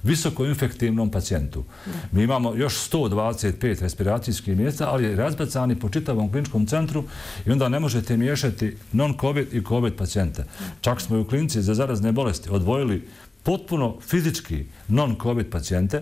visoko infektivnom pacijentu. Mi imamo još 125 respiracijskih mjesta, ali je razbacani po čitavom kliničkom centru i onda ne možete miješati non-COVID i COVID pacijente. Čak smo i u klinici za zarazne bolesti odvojili potpuno fizički non-COVID pacijente,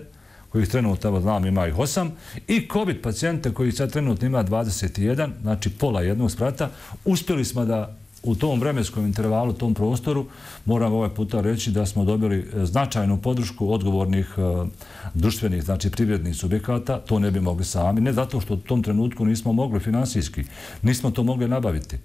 kojih trenutno, evo znam, ima ih 8, i COVID pacijente koji sad trenutno ima 21, znači pola jednog sprata, uspjeli smo da u tom vremenskom intervalu, tom prostoru, moram ovaj puta reći da smo dobili e, značajnu podršku odgovornih e, društvenih, znači privrednih subjekata, to ne bi mogli sami, ne zato što u tom trenutku nismo mogli finansijski, nismo to mogli nabaviti.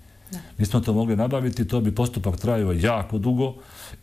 Nismo to mogli nabaviti, to bi postupak trajio jako dugo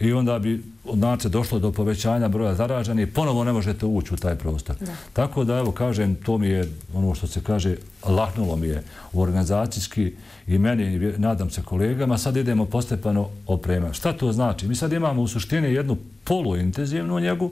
i onda bi znači, došlo do povećanja broja zaraženih i ponovo ne možete ući u taj prostor. Tako da, evo, kažem, to mi je ono što se kaže, lahnulo mi je u organizacijski i meni i nadam se kolegama. Sad idemo postepano opremati. Šta to znači? Mi sad imamo u suštini jednu poluintenzivnu njegu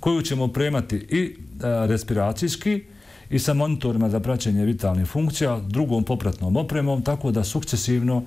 koju ćemo opremati i respiracijski, i sa monitorima za praćenje vitalnih funkcija, drugom popratnom opremom, tako da sukcesivno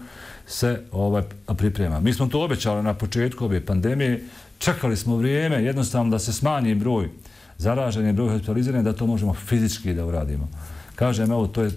se ovaj, priprema. Mi smo to obećali na početku ove pandemije, čekali smo vrijeme jednostavno da se smanji broj zaraženje, broj hospitalizirane, da to možemo fizički da uradimo. Kažem, evo, to je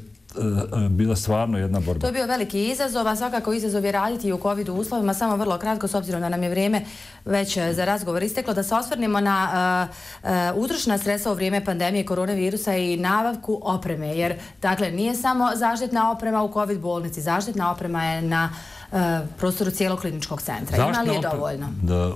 bila stvarno jedna borba. To je bio veliki izazov, a svakako izazov je raditi u COVID uslovima, samo vrlo kratko, s obzirom da nam je vrijeme već e, za razgovor isteklo, da se osvrnimo na uh, uh, utrošna sredstva u vrijeme pandemije koronavirusa i navavku opreme, jer dakle, nije samo zaštitna oprema u COVID bolnici, zaštitna oprema je na uh, prostoru cijelog kliničkog centra. Ima li je dovoljno? Da,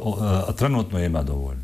trenutno ima dovoljno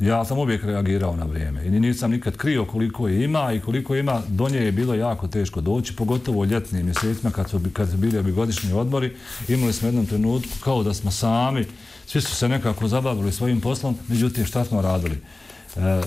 ja sam uvijek reagirao na vrijeme i nisam nikad krio koliko je ima i koliko ima, do nje je bilo jako teško doći, pogotovo u ljetnim mjesecima kad su, kad su bili godišnji odmori, imali smo jednom trenutku kao da smo sami, svi su se nekako zabavili svojim poslom, međutim šta smo radili? E,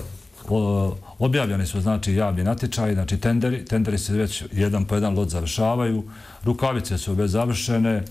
objavljeni su znači javni natječaj, znači tenderi, tenderi se već jedan po jedan lot završavaju, rukavice su već završene,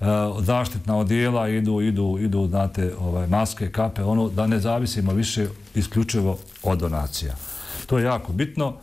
Eh, zaštitna odijela, idu, idu, idu, znate, ovaj, maske, kape, ono, da ne zavisimo više isključivo od donacija. To je jako bitno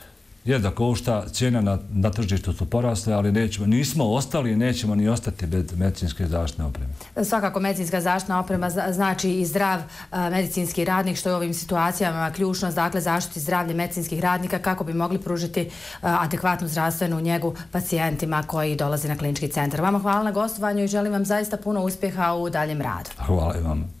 je da košta, cijena na, na tržištu su porasle, ali nećemo, nismo ostali i nećemo ni ostati bez medicinske zaštne opreme. Svakako, medicinska zaštna oprema znači i zdrav medicinski radnik, što je u ovim situacijama ključno, dakle, zaštiti zdravlje medicinskih radnika kako bi mogli pružiti adekvatnu zdravstvenu njegu pacijentima koji dolaze na klinički centar. Vama hvala na gostovanju i želim vam zaista puno uspjeha u daljem radu. Hvala i vam.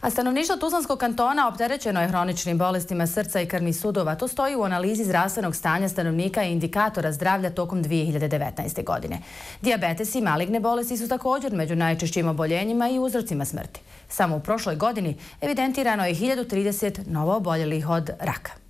A stanovništvo Tuzlanskog kantona opterećeno je hroničnim bolestima srca i krvnih sudova. To stoji u analizi zdravstvenog stanja stanovnika i indikatora zdravlja tokom 2019. godine. Diabetes i maligne bolesti su također među najčešćim oboljenjima i uzrocima smrti. Samo u prošloj godini evidentirano je 1030 novo oboljelih od raka.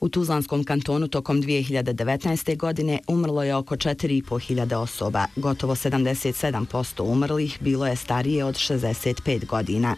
U Tuzlanskom kantonu tokom 2019. godine umrlo je oko 4.500 osoba. Gotovo 77% umrlih bilo je starije od 65 godina.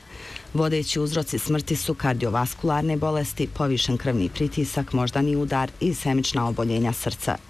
Vodeći uzroci smrti su kardiovaskularne bolesti, povišen krvni pritisak, moždani udar i semična oboljenja srca.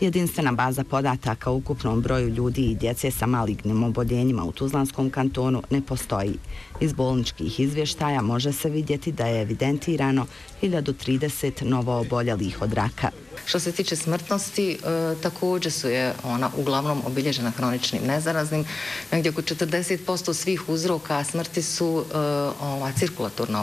Jedinstvena baza podataka o ukupnom broju ljudi i djece sa malignim oboljenjima u Tuzlanskom kantonu ne postoji. Iz bolničkih izvještaja može se vidjeti da je evidentirano 1030 novo oboljelih od raka. Što se tiče smrtnosti, e, također su je ona uglavnom obilježena hroničnim nezaraznim. Negdje oko 40% svih uzroka smrti su e, ova, cirkulatorna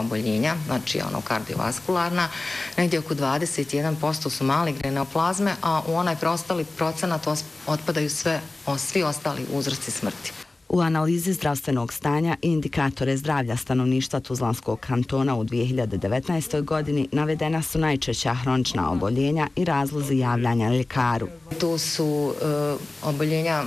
oboljenja, znači ono kardiovaskularna. Negdje oko 21% su mali greneoplazme, a u onaj preostali procenat otpadaju sve, svi ostali uzroci smrti. U analizi zdravstvenog stanja i indikatore zdravlja stanovništva Tuzlanskog kantona u 2019. godini navedena su najčešća hronična oboljenja i razlozi javljanja ljekaru. Tu su e, oboljenja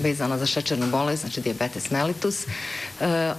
vezana za šećernu bolest, znači diabetes mellitus, e,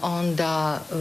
onda e,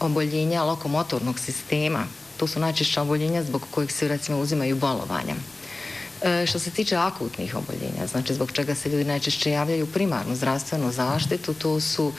oboljenja lokomotornog sistema, to su najčešća oboljenja zbog kojih se recimo uzimaju bolovanja. E, što se tiče akutnih oboljenja, znači zbog čega se ljudi najčešće javljaju primarnu zdravstvenu zaštitu, to su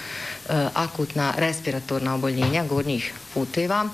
e, akutna respiratorna oboljenja gornjih puteva,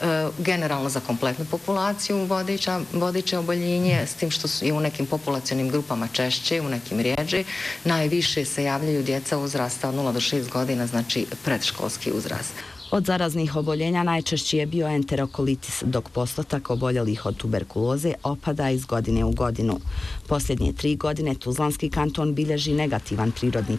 e, generalno za kompletnu populaciju vodiča, vodiče oboljenje, s tim što su i u nekim populacijonim grupama češće, u nekim rijeđe. Najviše se javljaju djeca uzrasta od 0 do 6 godina, znači predškolski uzrast. Od zaraznih oboljenja najčešći je bio enterokolitis, dok postotak oboljelih od tuberkuloze opada iz godine u godinu. Posljednje tri godine Tuzlanski kanton bilježi negativan prirodni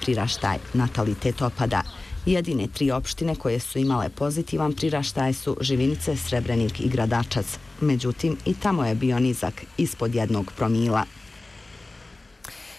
priraštaj, natalitet opada. Jedine tri opštine koje su imale pozitivan priraštaj su Živinice, Srebrenik i Gradačac. Međutim, i tamo je bio nizak, ispod jednog promila.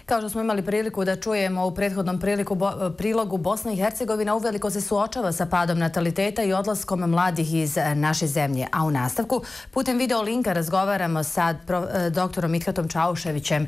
Kao što smo imali priliku da čujemo u prethodnom priliku, eh, prilogu Bosna i Hercegovina uveliko se suočava sa padom nataliteta i odlaskom mladih iz eh, naše zemlje. A u nastavku putem video linka razgovaramo sa e, doktorom Mithatom Čauševićem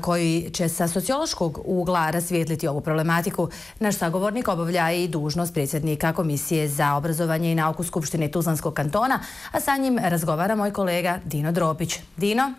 koji će sa sociološkog ugla rasvijetliti ovu problematiku. Naš sagovornik obavlja i dužnost predsjednika Komisije za obrazovanje i nauku Skupštine Tuzlanskog kantona, a sa njim razgovara moj kolega Dino Dropić. Dino?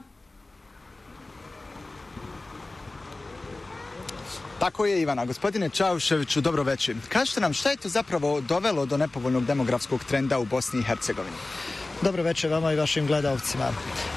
Tako je, Ivana. Gospodine Čauševiću, dobro večer. Kažete nam, šta je to zapravo dovelo do nepovoljnog demografskog trenda u Bosni i Hercegovini? Dobro večer vama i vašim gledalcima.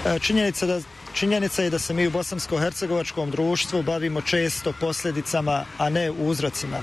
E, činjenica, da, činjenica je da se mi u bosansko-hercegovačkom društvu bavimo često posljedicama, a ne uzrocima.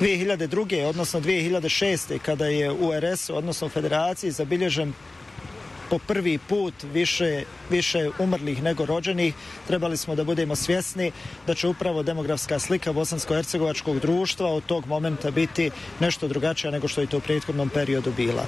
2002. odnosno 2006. kada je u RS, odnosno Federaciji, zabilježen po prvi put više, više umrlih nego rođenih, trebali smo da budemo svjesni da će upravo demografska slika Bosansko-Hercegovačkog društva od tog momenta biti nešto drugačija nego što je to u prethodnom periodu bila.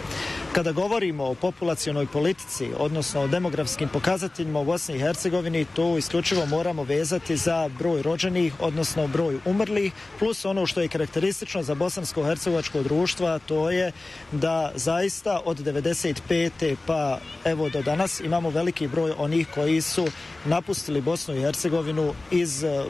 Kada govorimo o populacijonoj politici, odnosno o demografskim pokazateljima u Bosni i Hercegovini, to isključivo moramo vezati za broj rođenih, odnosno broj umrlih, plus ono što je karakteristično za Bosansko-Hercegovačko društva, to je da zaista od 95. pa evo do danas imamo veliki broj onih koji su napustili Bosnu i Hercegovinu iz eh,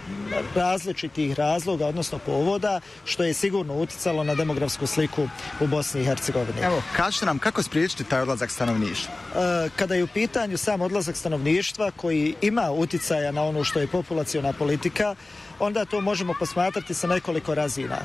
različitih razloga, odnosno povoda, što je sigurno uticalo na demografsku sliku u Bosni i Hercegovini. Evo, kažete nam kako spriječiti taj odlazak stanovništva? Eh, kada je u pitanju sam odlazak stanovništva koji ima uticaja na ono što je populacijona politika, onda to možemo posmatrati sa nekoliko razina.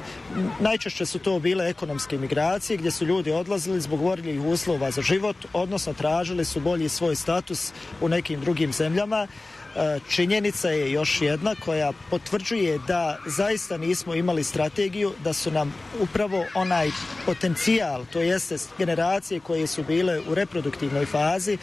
Najčešće su to bile ekonomske migracije gdje su ljudi odlazili zbog vorilih uslova za život, odnosno tražili su bolji svoj status u nekim drugim zemljama. E, činjenica je još jedna koja potvrđuje da zaista nismo imali strategiju, da su nam upravo onaj potencijal, to jeste generacije koje su bile u reproduktivnoj fazi,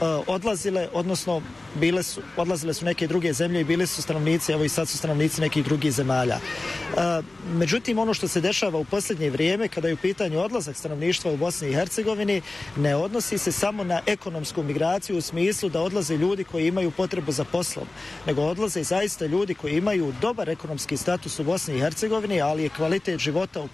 Eh, odlazile, odnosno bile su, odlazile su neke druge zemlje i bili su stanovnici, evo i sad su stanovnici nekih drugih zemalja. E, međutim, ono što se dešava u posljednje vrijeme, kada je u pitanju odlazak stanovništva u Bosni i Hercegovini, ne odnosi se samo na ekonomsku migraciju u smislu da odlaze ljudi koji imaju potrebu za poslom, nego odlaze zaista ljudi koji imaju dobar ekonomski status u Bosni i Hercegovini, ali je kvalitet života u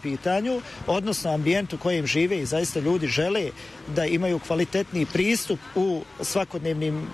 pitanju, odnosno ambijent u kojem žive i zaista ljudi žele da imaju kvalitetni pristup u svakodnevnim uh,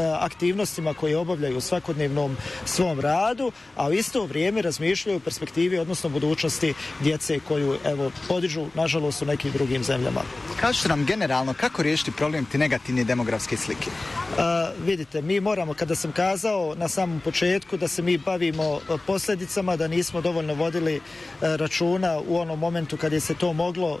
aktivnostima koje obavljaju u svakodnevnom svom radu, a u isto vrijeme razmišljaju o perspektivi, odnosno budućnosti djece koju evo, podižu, nažalost, u nekim drugim zemljama. Kažete nam generalno kako riješiti problem ti negativne demografske slike? Uh, vidite, mi moramo, kada sam kazao na samom početku da se mi bavimo posljedicama, da nismo dovoljno vodili računa u onom momentu kad je se to moglo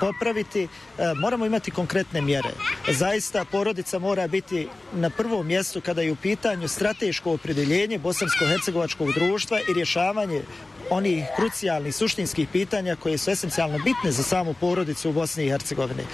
popraviti, moramo imati konkretne mjere. Zaista porodica porodica mora biti na prvom mjestu kada je u pitanju strateško opredeljenje bosansko-hercegovačkog društva i rješavanje onih krucijalnih, suštinskih pitanja koje su esencijalno bitne za samu porodicu u Bosni i Hercegovini. E,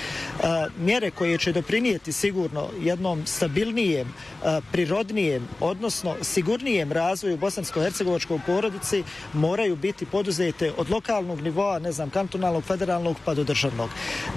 mjere koje će doprinijeti sigurno jednom stabilnijem, e, prirodnijem, odnosno sigurnijem razvoju bosansko-hercegovačkog porodici moraju biti poduzete od lokalnog nivoa, ne znam, kantonalnog, federalnog pa do državnog.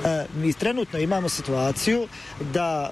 E, mi trenutno imamo situaciju da,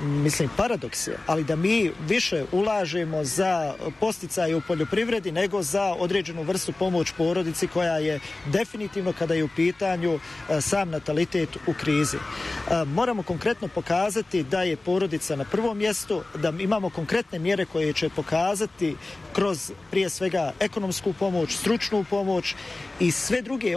mislim, paradoks je, ali da mi više ulažemo za posticaje u poljoprivredi nego za određenu vrstu su pomoć porodici koja je definitivno kada je u pitanju e, sam natalitet u krizi. E, moramo konkretno pokazati da je porodica na prvom mjestu, da imamo konkretne mjere koje će pokazati kroz prije svega ekonomsku pomoć, stručnu pomoć i sve druge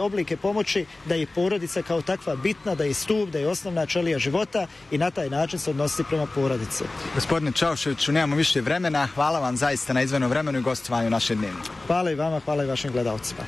oblike pomoći da je porodica kao takva bitna, da je stup, da je osnovna čelija života i na taj način se odnosi prema porodici. Gospodine Čauševiću, nemamo više vremena. Hvala vam zaista na izvenom vremenu i gostovanju naše dnevne. Hvala i vama, hvala i vašim gledalcima.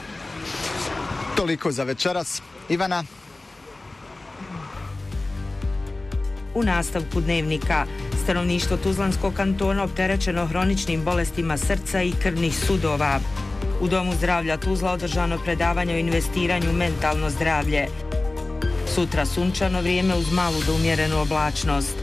Toliko za večeras. Ivana. U nastavku dnevnika stanovništvo Tuzlanskog kantona opterećeno hroničnim bolestima srca i krvnih sudova. U Domu zdravlja Tuzla održano predavanje o investiranju mentalno zdravlje. Sutra sunčano vrijeme uz malu do umjerenu oblačnost.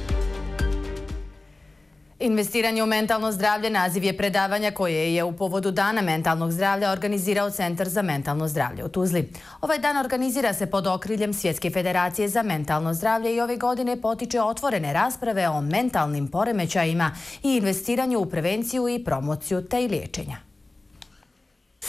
Investiranje u mentalno zdravlje naziv je predavanja koje je u povodu Dana mentalnog zdravlja organizirao Centar za mentalno zdravlje u Tuzli. Ovaj dan organizira se pod okriljem Svjetske federacije za mentalno zdravlje i ove godine potiče otvorene rasprave o mentalnim poremećajima i investiranju u prevenciju i promociju te i liječenja.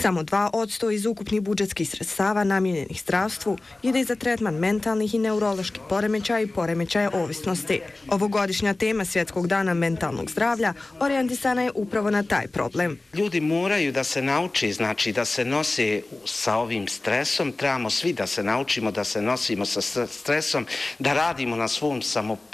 Samo 2% iz ukupnih budžetskih sredstava namjenjenih zdravstvu ide za tretman mentalnih i neuroloških poremećaja i poremećaja ovisnosti. Ovogodišnja tema Svjetskog dana mentalnog zdravlja orijentisana je upravo na taj problem. Ljudi moraju da se nauči, znači da se nose sa ovim stresom, trebamo svi da se naučimo da se nosimo sa stresom, da radimo na svom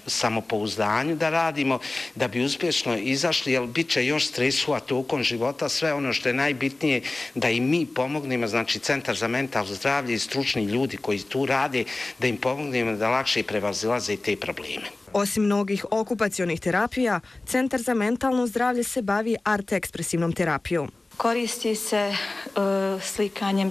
samopouzdanju, da radimo da bi uspješno izašli, jer bit će još stresua tokom života, sve ono što je najbitnije da i mi pomognemo, znači Centar za mentalno zdravlje i stručni ljudi koji tu rade, da im pomognemo da lakše prevazilaze te probleme. Osim mnogih okupacionih terapija, Centar za mentalno zdravlje se bavi art-ekspresivnom terapijom. Koristi se uh, slikanjem,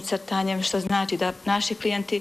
crtanjem, što znači da naši klijenti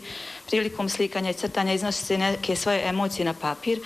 prilikom slikanja i crtanja iznose neke svoje emocije na papir,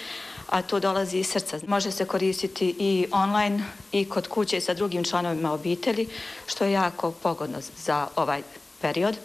a to dolazi iz srca. Može se koristiti i online i kod kuće sa drugim članovima obitelji, što je jako pogodno za ovaj period.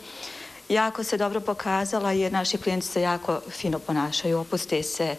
Jako se dobro pokazala jer naši klijenti se jako fino ponašaju, opuste se,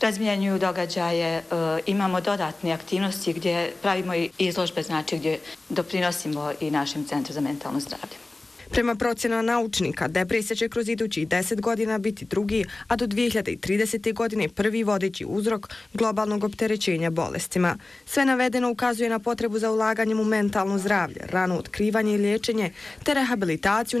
razmijenjuju događaje, e, imamo dodatne aktivnosti gdje pravimo i izložbe, znači gdje doprinosimo i našem centru za mentalno zdravlje. Prema procjena naučnika, depresija će kroz idućih 10 godina biti drugi, a do 2030. godine prvi vodeći uzrok globalnog opterećenja bolestima. Sve navedeno ukazuje na potrebu za ulaganjem u mentalno zdravlje, rano otkrivanje i liječenje, te rehabilitaciju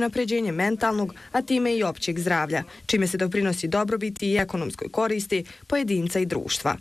na pređenje mentalnog, a time i općeg zdravlja, čime se doprinosi dobrobiti i ekonomskoj koristi pojedinca i društva.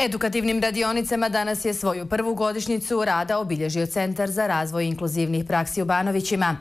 Edukativnim radionicama danas je svoju prvu godišnicu rada obilježio Centar za razvoj inkluzivnih praksi u Banovićima.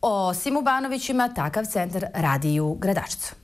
Osim u Banovićima, takav centar radi i u Gradačcu.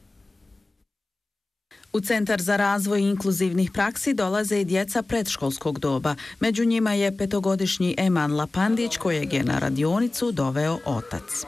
U Centar za razvoj inkluzivnih praksi dolaze i djeca predškolskog doba. Među njima je petogodišnji Eman Lapandić kojeg je na radionicu doveo otac.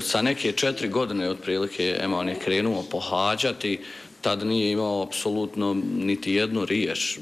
Sa neke četiri godine otprilike Eman je krenuo pohađati, tad nije imao apsolutno niti jednu riješ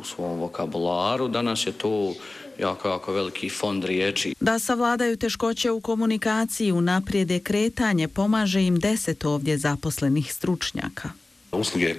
u svom vokabularu. Danas je to jako, jako veliki fond riječi. Da savladaju teškoće u komunikaciji, unaprijede kretanje, pomaže im deset ovdje zaposlenih stručnjaka. Usluge eh,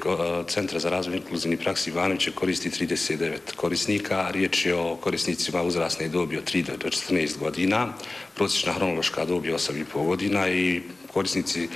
Centra za razvoj inkluzivnih praksi Ivanovića koristi 39 korisnika. Riječ je o korisnicima uzrasne dobi od 3 do 14 godina. Prosječna hronološka dobi je 8,5 godina i korisnici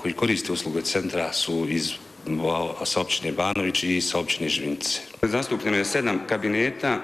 koji koriste usluge centra su iz sa općine Banović i sa općine Žvince. Zastupljeno je sedam kabineta,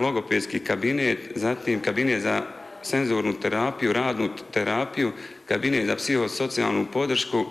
logopedski kabinet, zatim kabinet za senzornu terapiju, radnu terapiju, kabinet za psihosocijalnu podršku,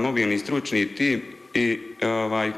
mobilni stručni tim i ovaj, e,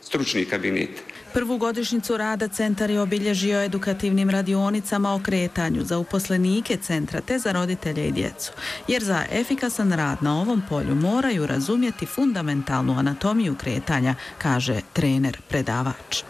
stručni kabinet. Prvu godišnicu rada centar je obilježio edukativnim radionicama o kretanju za uposlenike centra te za roditelje i djecu. Jer za efikasan rad na ovom polju moraju razumjeti fundamentalnu anatomiju kretanja, kaže trener predavač.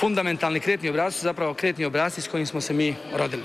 Fundamentalni kretni obrazci su zapravo kretni obrazci s kojim smo se mi rodili.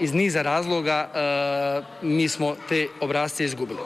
Iz niza razloga e, mi smo te obrazce izgubili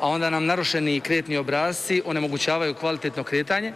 a onda nam narušeni kretni obrazci onemogućavaju kvalitetno kretanje,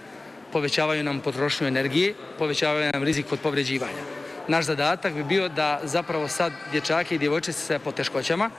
povećavaju nam potrošnju energije, povećavaju nam rizik od povređivanja. Naš zadatak bi bio da zapravo sad dječake i djevojčice sa poteškoćama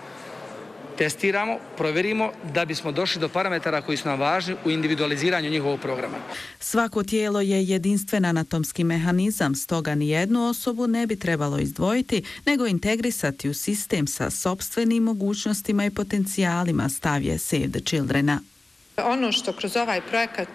testiramo, provjerimo da bismo došli do parametara koji su nam važni u individualiziranju njihovog programa. Svako tijelo je jedinstven anatomski mehanizam, stoga ni jednu osobu ne bi trebalo izdvojiti, nego integrisati u sistem sa sobstvenim mogućnostima i potencijalima, stavje Save the Childrena. Ono što kroz ovaj projekat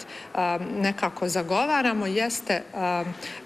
nekako zagovaramo jeste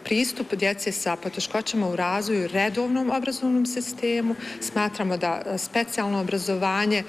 pristup djece sa poteškoćama u razvoju redovnom obrazovnom sistemu. Smatramo da specijalno obrazovanje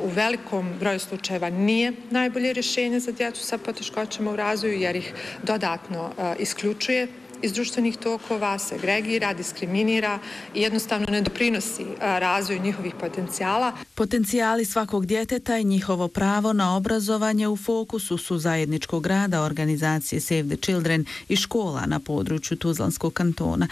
u velikom broju slučajeva nije najbolje rješenje za djecu sa poteškoćama u razvoju jer ih dodatno isključuje iz društvenih tokova, segregira, diskriminira i jednostavno ne doprinosi razvoju njihovih potencijala. Potencijali svakog djeteta i njihovo pravo na obrazovanje u fokusu su zajedničkog rada organizacije Save the Children i škola na području Tuzlanskog kantona.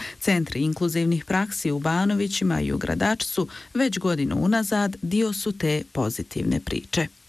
Centri inkluzivnih praksi u Banovićima i u Gradačcu već godinu unazad dio su te pozitivne priče.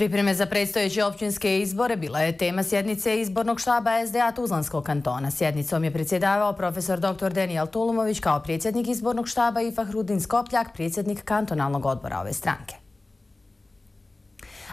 Pripreme za predstojeće općinske izbore bila je tema sjednice izbornog štaba SDA Tuzlanskog kantona. Sjednicom je predsjedavao profesor dr. Daniel Tulumović kao predsjednik izbornog štaba i Fahrudin Skopljak, predsjednik kantonalnog odbora ove stranke.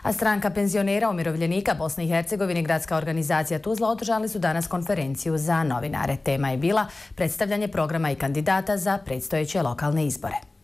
A stranka penzionera umirovljenika Bosne i Hercegovine i gradska organizacija Tuzla održali su danas konferenciju za novinare. Tema je bila predstavljanje programa i kandidata za predstojeće lokalne izbore.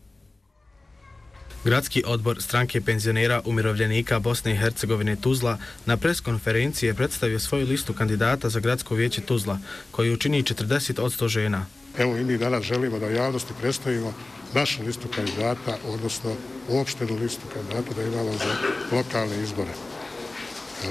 Gradski odbor stranke penzionera umirovljenika Bosne i Hercegovine Tuzla na preskonferenciji je predstavio svoju listu kandidata za gradsko vijeće Tuzla, koji učini 40% žena. Evo i mi danas želimo da javnosti predstavimo našu listu kandidata, odnosno uopštenu listu kandidata da imamo za lokalne izbore.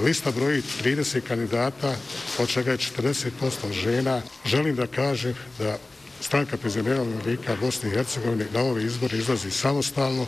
Lista broji 30 kandidata, od čega je 40% žena. Želim da kažem da stranka penzionera umirovljenika Bosne i Hercegovine na ove izbore izlazi samostalno,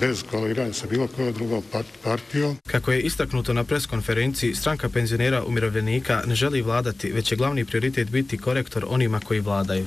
bez koliranja sa bilo kojom drugom partijom. Kako je istaknuto na preskonferenciji, stranka penzionera umirovljenika ne želi vladati, već je glavni prioritet biti korektor onima koji vladaju.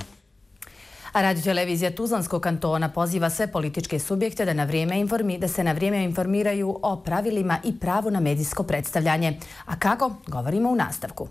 A radio televizija Tuzlanskog kantona poziva sve političke subjekte da, na vrijeme informi, da se na vrijeme informiraju o pravilima i pravu na medijsko predstavljanje. A kako? Govorimo u nastavku.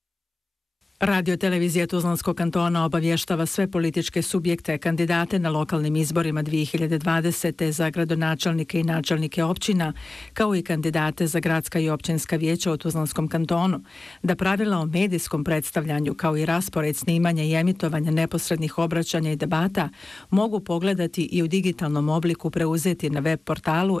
Radio televizija Tuzlanskog kantona obavještava sve političke subjekte kandidate na lokalnim izborima 2020. za gradonačelnike i načelnike općina, kao i kandidate za gradska i općinska vijeća u Tuzlanskom kantonu, da pravila o medijskom predstavljanju kao i raspored snimanja i emitovanja neposrednih obraćanja i debata mogu pogledati i u digitalnom obliku preuzeti na web portalu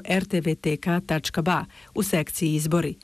rtvtk.ba u sekciji izbori.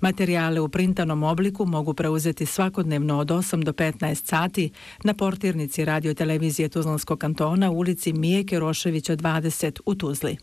Materijale u printanom obliku mogu preuzeti svakodnevno od 8 do 15 sati na portirnici radio televizije Tuzlanskog kantona u ulici Mije Keroševića 20 u Tuzli.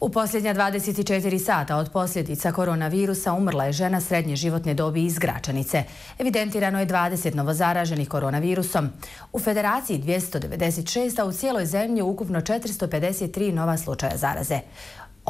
U posljednja 24 sata od posljedica koronavirusa umrla je žena srednje životne dobi iz Gračanice. Evidentirano je 20 novozaraženih koronavirusom. U federaciji 296, a u cijeloj zemlji ukupno 453 nova slučaja zaraze.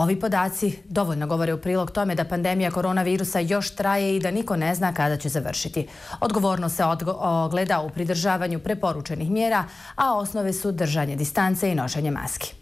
Ovi podaci dovoljno govore u prilog tome da pandemija koronavirusa još traje i da niko ne zna kada će završiti. Odgovorno se ogleda u pridržavanju preporučenih mjera, a osnove su držanje distance i nošanje maski.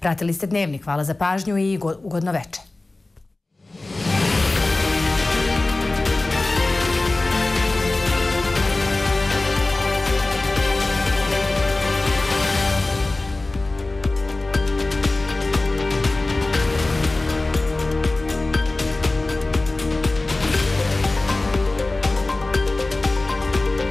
Pratili ste dnevnik, hvala za pažnju i ugodno večer.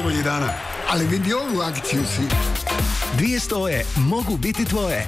Najboljih dana. Ali vidi ovu akciju si. Dvije stoje mogu biti tvoje.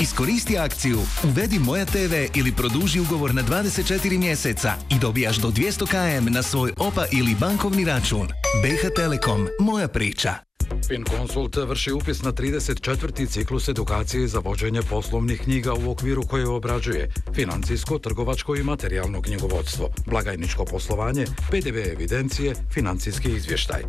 Iskoristi akciju, uvedi Moja TV ili produži ugovor na 24 mjeseca i dobijaš do 200 km na svoj OPA ili bankovni račun. BH Telekom, moja priča. FinConsult vrši upis na 34. ciklus edukacije za vođenje poslovnih knjiga u okviru koje obrađuje financijsko, trgovačko i materijalno knjigovodstvo, blagajničko poslovanje, PDV evidencije, financijski izvještaj.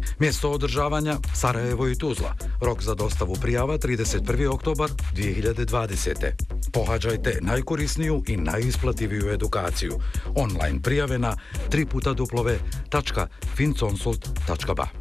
Mjesto održavanja Sarajevo i Tuzla. Rok za dostavu prijava 31. oktobar 2020. Pohađajte najkorisniju i najisplativiju edukaciju. Online prijave na www.finconsult.ba.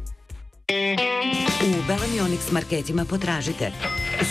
U Belamionix marketima potražite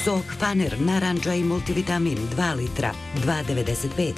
sok Faner, naranđa i multivitamin 2 litra, 2,95.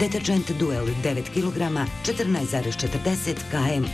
Deterđent Duel 9 kg, 14,40 km.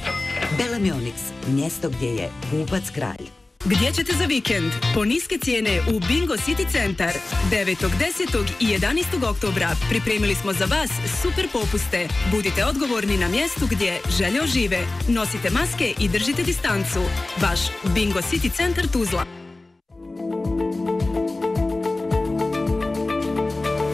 Belamionix, mjesto gdje je kupac kralj. Gdje ćete za vikend? Po niske cijene u Bingo City Centar. 9. 10. i 11. oktobra pripremili smo za vas super popuste. Budite odgovorni na mjestu gdje želje ožive. Nosite maske i držite distancu. Vaš Bingo City Centar Tuzla.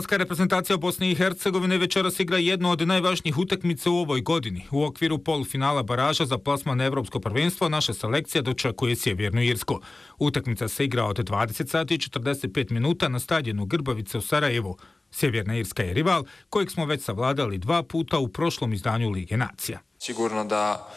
Futbalska reprezentacija Bosne i Hercegovine večeras igra jednu od najvažnijih utakmica u ovoj godini. U okviru polufinala baraža za plasman na Evropsko prvenstvo naša selekcija dočekuje Sjevernu Irsko. Utakmica se igra od 20 sati i 45 minuta na stadionu Grbavice u Sarajevu. Sjeverna Irska je rival kojeg smo već savladali dva puta u prošlom izdanju Lige nacija. Sigurno da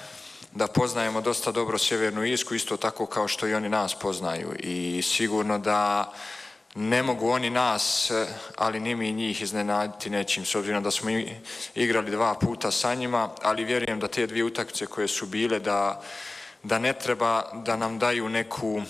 da poznajemo dosta dobro Sjevernu Irsku, isto tako kao što i oni nas poznaju. I sigurno da ne mogu oni nas, e, ali ni mi njih iznenaditi nečim, s obzirom da smo igrali dva puta sa njima, ali vjerujem da te dvije utakmice koje su bile, da, da ne treba da nam daju neku,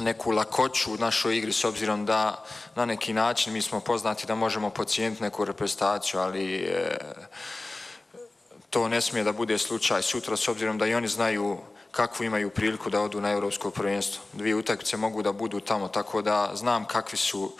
neku lakoću u našoj igri, s obzirom da na neki način mi smo poznati da možemo pocijeniti neku reprezentaciju, ali e, to ne smije da bude slučaj sutra, s obzirom da i oni znaju kakvu imaju priliku da odu na Europsko prvenstvo. Dvije utakmice mogu da budu tamo, tako da znam kakvi su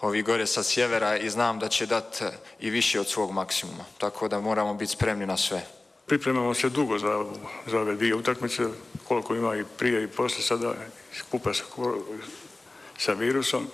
ovi gore sa sjevera i znam da će dati e, i više od svog maksimuma. Tako da moramo biti spremni na sve. Pripremamo se dugo za, za ove dvije utakmice, koliko ima i prije i posle sada skupa sa, sa virusom.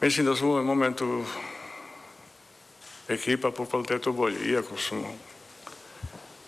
Mislim da su u ovom momentu ekipa po kvalitetu bolje, iako smo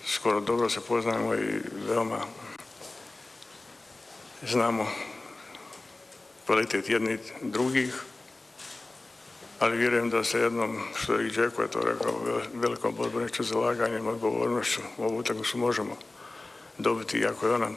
skoro dobro se poznajemo i veoma znamo kvalitet jednih drugih, ali vjerujem da se jednom, što je i Džeko je to rekao, velikom borbeniču zalaganjem, odgovornošću, ovu utakmicu možemo dobiti, iako je ona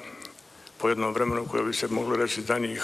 po jednom vremenu koje bi se moglo reći da njih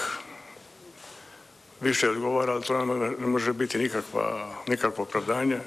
više odgovara, ali to ne može biti nikakva, nikakvo opravdanje.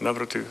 Naprotiv,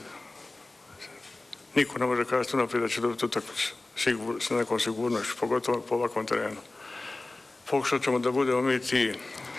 niko ne može kazati unaprijed da će dobiti utakmicu sigur, s nekom sigurnošću, pogotovo po ovakvom terenu. Pokušat ćemo da budemo mi ti,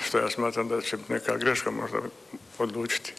što ja smatram da će neka greška možda odlučiti.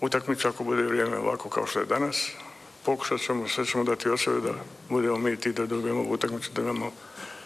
Utakmica ako bude vrijeme ovako kao što je danas. Pokušat ćemo, sve ćemo dati od sebe da budemo mi ti da dobijemo utakmicu, da imamo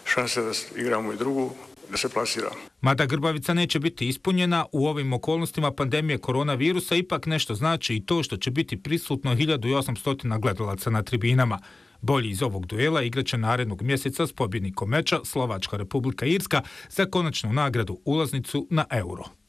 šanse da igramo i drugu, da se plasira. Mada Grbavica neće biti ispunjena, u ovim okolnostima pandemije koronavirusa ipak nešto znači i to što će biti prisutno 1800 gledalaca na tribinama. Bolji iz ovog duela igraće narednog mjeseca s pobjednikom meča Slovačka republika Irska za konačnu nagradu ulaznicu na euro.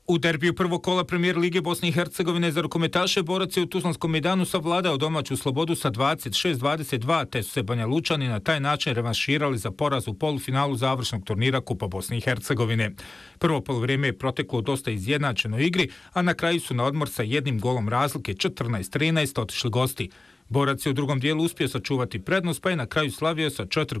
U derbiju prvog kola premijer Lige Bosne i Hercegovine za rukometaše borac je u Tuzlanskom medanu savladao domaću slobodu sa 26-22, te su se Banja Lučani na taj način revanširali za poraz u polufinalu završnog turnira Kupa Bosne i Hercegovine. Prvo polovrijeme je proteklo dosta izjednačeno igri, a na kraju su na odmor sa jednim golom razlike 14-13 otišli gosti. Borac je u drugom dijelu uspio sačuvati prednost, pa je na kraju slavio sa četiri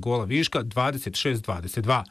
gola viška 26-22.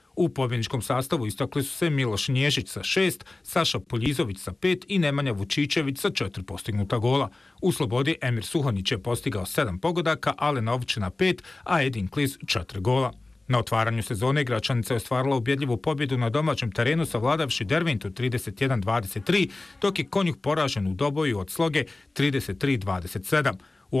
U pobjedničkom sastavu istakli su se Miloš Nježić sa šest, Saša Poljizović sa pet i Nemanja Vučićević sa četiri postignuta gola. U slobodi Emir Suhonić je postigao sedam pogodaka, Alena Ovčina pet, a Edin Kliz četiri gola. Na otvaranju sezone Gračanica je ostvarila ubjedljivu pobjedu na domaćem terenu savladavši Dervintu 31-23, dok je konjuh poražen u doboju od sloge 33-27. U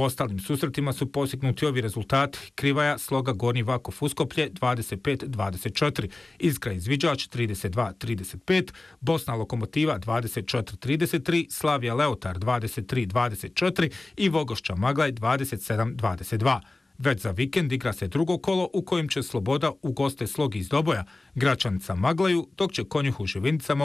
ostalim susretima su postignuti ovi rezultati. Krivaja, Sloga, Gornji Vakov, Uskoplje 25-24, Iskra Izviđač 32-35, Bosna Lokomotiva 24-33, Slavija Leotar 23-24 i Vogošća Maglaj 27-22. Već za vikend igra se drugo kolo u kojem će Sloboda ugoste Slogi iz Doboja, Gračanica Maglaju, dok će Konjuh u Živinicama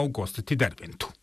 ugostiti Derventu.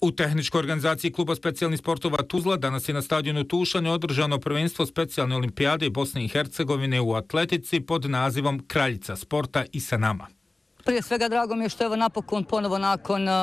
U tehničkoj organizaciji kluba specijalnih sportova Tuzla danas je na stadionu Tušanje održano prvenstvo specijalne olimpijade Bosne i Hercegovine u atletici pod nazivom Kraljica sporta i sa nama. Prije svega drago mi je što evo napokon ponovo nakon uh,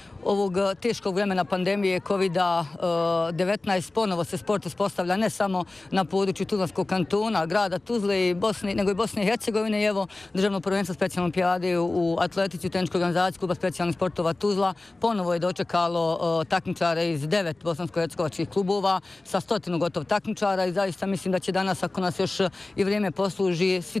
ovog e, teškog vremena pandemije COVID-19 uh, e, ponovo se sport uspostavlja ne samo na području Tuzlanskog kantona, grada Tuzle i Bosne, nego i Bosne i Hercegovine. I evo državno prvenstvo specijalne pijade u atletici u teničkoj organizaciji kluba specijalnih sportova Tuzla ponovo je dočekalo takmičare iz devet bosansko-hercegovačkih klubova sa stotinu gotov takmičara i zaista mislim da će danas ako nas još i vrijeme posluži svi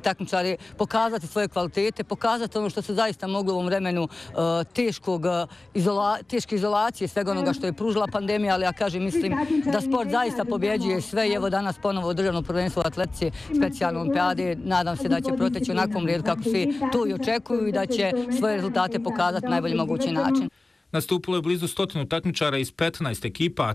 takmičari pokazati svoje kvalitete, pokazati ono što se zaista moglo u ovom vremenu e, teškog e, izola, teške izolacije svega onoga što je pružila pandemija, ali ja kažem, mislim da sport zaista pobjeđuje sve i evo danas ponovo državno prvenstvo atletice specijalne olimpijade. Nadam se da će proteći onakvom redu kako svi to i očekuju i da će svoje rezultate pokazati na najbolji mogući način. Nastupilo je blizu stotinu takmičara iz 15 ekipa, a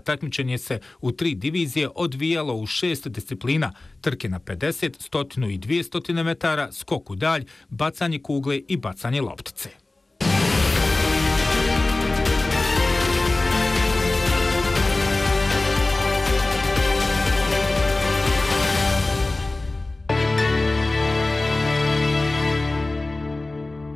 takmičenje se u tri divizije odvijalo u šest disciplina. Trke na 50, stotinu i dvije stotine metara, skok u dalj, bacanje kugle i bacanje loptice.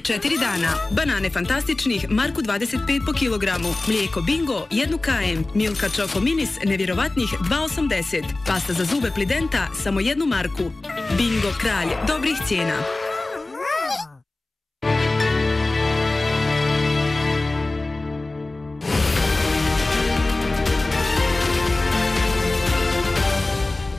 Traje 4 dana. Banane fantastičnih, Marku 25 po kilogramu. Mlijeko Bingo, 1 km. Milka Choco Minis, nevjerovatnih 2,80. Pasta za zube Plidenta, samo jednu marku. Bingo kralj, dobrih cijena.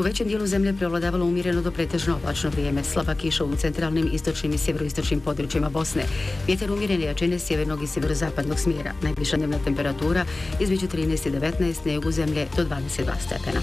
U većem dijelu zemlje prevladavalo umjereno do pretežno oblačno vrijeme. Slaba kiša u centralnim, istočnim i sjeveroistočnim područjima Bosne. Vjetar umjerene jačine sjevernog i sjeverozapadnog smjera. Najviša dnevna temperatura između 13 i 19 na jugu zemlje do 22 stepena.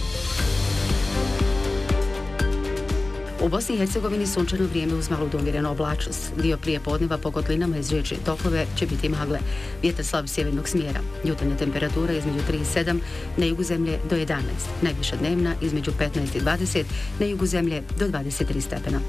U Bosni i Hercegovini sunčano vrijeme uz malu domjerenu oblačnost. Dio prije podneva po kotlinama iz riječi tokove će biti magle. Vjetar slab sjevernog smjera. Jutarnja temperatura između 3 i 7, na jugu zemlje do 11. Najviša dnevna između 15 i 20, na jugu zemlje do 23 stepena.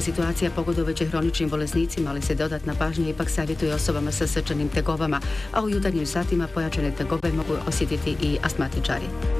Teška situacija pogodoveće hroničnim bolesnicima, ali se dodatna pažnja ipak savjetuje osobama sa srčanim tegobama, a u jutarnjim satima pojačane tegobe mogu osjetiti i astmatičari.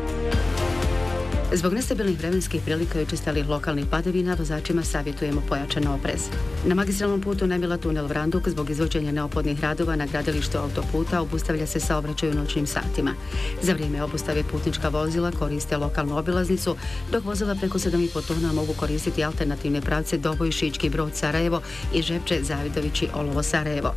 Zbog nestabilnih vremenskih prilika i učestalih lokalnih padavina, vozačima savjetujemo pojačan oprez. Na magistralnom putu Nemila tunel Vranduk zbog izvođenja neophodnih radova na gradilištu autoputa obustavlja se saobraćaj u noćnim satima. Za vrijeme obustave putnička vozila koriste lokalnu obilaznicu, dok vozila preko 7,5 tona mogu koristiti alternativne pravce Doboj, Šički, Brod, Sarajevo i Žepče, Zavidovići, Olovo, Sarajevo.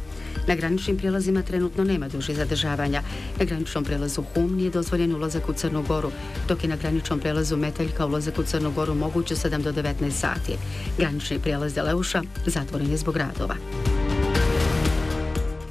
Na graničnim prijelazima trenutno nema duži zadržavanja. Na graničnom prijelazu Hum nije dozvoljen ulazak u Crnu Goru, dok je na graničnom prijelazu Meteljka ulazak u Crnu Goru moguće 7 do 19 sati. Granični prijelaz Deleuša zatvoren je zbog radova.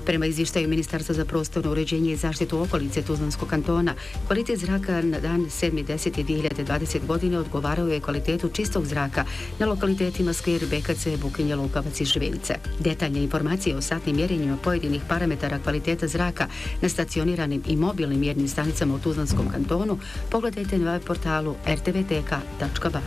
Prema izvištaju Ministarstva za prostorno uređenje i zaštitu okolice Tuzlanskog kantona, kvalitet zraka na dan 7.10.2020 godine odgovarao je kvalitetu čistog zraka na lokalitetima Skver, Bekace, Bukinje, Lukavac i Živilice. Detaljne informacije o satnim mjerenjima pojedinih parametara kvaliteta zraka na stacioniranim i mobilnim mjernim stanicama u Tuzlanskom kantonu pogledajte na web portalu rtvtk.ba.